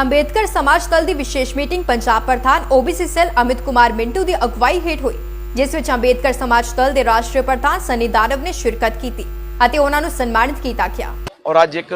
ਅੰਬੇਦਕਰ ਸਮਾਜ ਦਲ ਦੀ ਵਿਸ਼ੇਸ਼ ਮੀਟਿੰਗ ਪੰਜਾਬ ਪ੍ਰਧਾਨ ਓਬੀਸੀ ਸੈਲ ਅਮਿਤ ਕੁਮਾਰ ਮਿੰਟੂ ਦੀ ਅਗਵਾਈ ਹੇਠ ਹੋਈ, ਜਿਸ ਵਿੱਚ ਅੰਬੇਦਕਰ ਸਮਾਜ ਦਲ ਦੇ ਰਾਸ਼ਟਰੀ ਪ੍ਰਧਾਨ ਸਨੀ ਦਾਨਵ ਨੇ ਸ਼ਿਰਕਤ ਕੀਤੀ ਅਤੇ ਉਹਨਾਂ ਨੂੰ ਸਨਮਾਨਿਤ ਕੀਤਾ ਗਿਆ। ਔਰ ਅੱਜ ਇੱਕ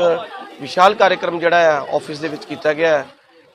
ਵਿਸ਼ਾਲ ਕਾਰਜਕ੍ਰਮ ਜਿਹੜਾ ਹੈ, ਆਫਿਸ ਦੇ ਵਿੱਚ ਕੀਤਾ ਗਿਆ ਹੈ।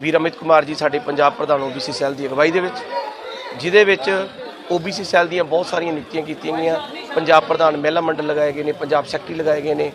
ਵੀਰ ਅਮਿਤ ਕੁਮਾਰ ਜੀ ਸਾਡੇ ਪੰਜਾਬ ਪ੍ਰਧਾਨ ਓਬੀਸੀ ਸੈੱਲ ਦੀ ਅਗਵਾਈ ਦੇ ਵਿੱਚ, ਜਿਹਦੇ ਵਿੱਚ ਓਬੀਸੀ ਸੈੱਲ ਦੀਆਂ ਬਹੁਤ ਸਾਰੀਆਂ ਨਿਯੁਕਤੀਆਂ ਕੀਤੀਆਂ ਗਈਆਂ। ਪੰਜਾਬ ਪ੍ਰਧਾਨ ਮਹਿਲਾ ਮੰਡਲ ਲਗਾਏ ਗਏ ਨੇ, ਪੰਜਾਬ ਸੈਕਟਰੀ ਲਗਾਏ ਗਏ ਨੇ,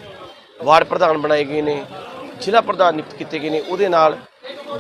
ਵਾਰਡ ਪ੍ਰਧਾਨ ਬਣਾਏ ਗਏ ਨੇ, ਜ਼ਿਲ੍ਹਾ ਪ੍ਰਧਾਨ ਨਿਯੁਕਤ ਕੀਤੇ ਗਏ ਨੇ। ਉਹਦੇ ਨਾਲ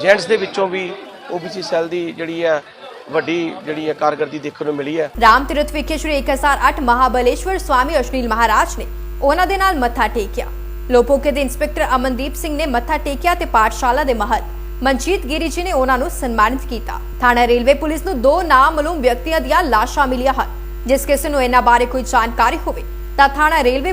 ਜੈਂਟਸ ਦੇ ਵਿੱਚੋਂ ਵੀ ਓਬੀਸੀ ਸੈੱਲ ਦੀ ਜਿਹੜੀ ਹੈ, ਵੱਡੀ ਜਿਹੜੀ ਹੈ ਕਾਰਗਰਦੀ ਦੇਖਣ ਨੂੰ ਮਿਲੀ ਹੈ। ਰਾਮ ਤੀਰਥ ਵਿਖੇ ਸ਼੍ਰੀ 1008 ਮਹਾਬਲੇਸ਼ਵਰ ਸਵਾਮੀ ਅਸ਼ਨੀਲ ਮਹਾਰਾਜ ਨੇ ਉਹਨਾਂ ਦੇ ਨਾਲ ਮੱਥਾ ਟੇਕਿਆ। ਲੋਪੋਕੇ ਦੇ ਇੰਸਪੈਕਟਰ ਅਮਨਦੀਪ ਸਿੰਘ ਨੇ ਮੱਥਾ ਟੇਕਿਆ ਤੇ ਪਾਠਸ਼ਾਲਾ ਦੇ ਮਹਤ ਮਨਜੀਤ ਗਿਰੀ ਜੀ ਨੇ ਉਹਨਾਂ ਨੂੰ ਸਨਮਾਨਿਤ ਕੀਤਾ। ਥਾਣਾ ਰੇਲਵੇ ਪੁਲਿਸ ਨੂੰ ਦੋ ਨਾਮਲੂਮ ਵਿਅਕਤੀਆਂ ਦੀਆਂ ਲਾਸ਼ਾਂ ਮਿਲੀਆਂ ਹਨ, ਜਿਸ ਕਿਸੇ ਨੂੰ ਇਹਨਾਂ ਬਾਰੇ ਕੋਈ ਜਾਣਕਾਰੀ ਹੋਵੇ, ਤਾਂ ਥਾਣਾ ਰੇਲਵੇ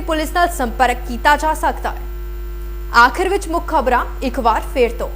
ਪੁਲਿਸ ਨਾਲ ਸੰਪਰਕ ਕੀਤਾ ਜਾ ਸਕਦਾ ਹੈ। ਆਖਿਰ ਵਿੱਚ ਮੁੱਖ ਖਬਰਾਂ ਇੱਕ ਵਾਰ ਫੇਰ ਤੋਂ।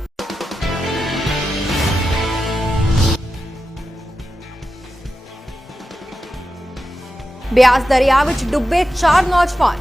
ਬਿਆਸ ਦਰਿਆ ਵਿੱਚ ਡੁੱਬੇ ਚਾਰ ਨੌਜਵਾਨ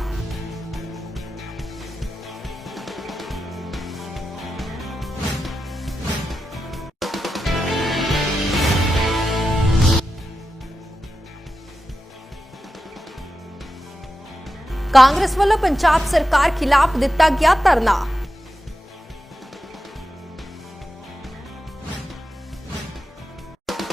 ਕਾਂਗਰਸ ਵੱਲੋਂ ਪੰਜਾਬ ਸਰਕਾਰ ਖਿਲਾਫ ਦਿੱਤਾ ਗਿਆ ਧਰਨਾ।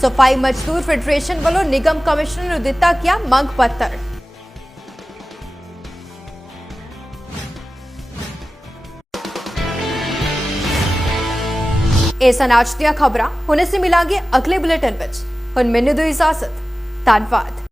ਸਫ਼ਾਈ ਮਜ਼ਦੂਰ ਫੈਡਰੇਸ਼ਨ ਵੱਲੋਂ ਨਿਗਮ ਕਮਿਸ਼ਨਰ ਨੂੰ ਦਿੱਤਾ ਗਿਆ ਮੰਗ ਪੱਤਰ। ਇਸ ਅਨਾਜ ਦੀਆਂ ਖਬਰਾਂ ਹੁਣ ਅਸੀਂ ਮਿਲਾਂਗੇ ਅਗਲੇ ਬੁਲੇਟਿਨ ਵਿੱਚ। ਹੁਣ ਮੈਨੂੰ ਦਿਓ ਇਜਾਜ਼ਤ। ਧੰਨਵਾਦ।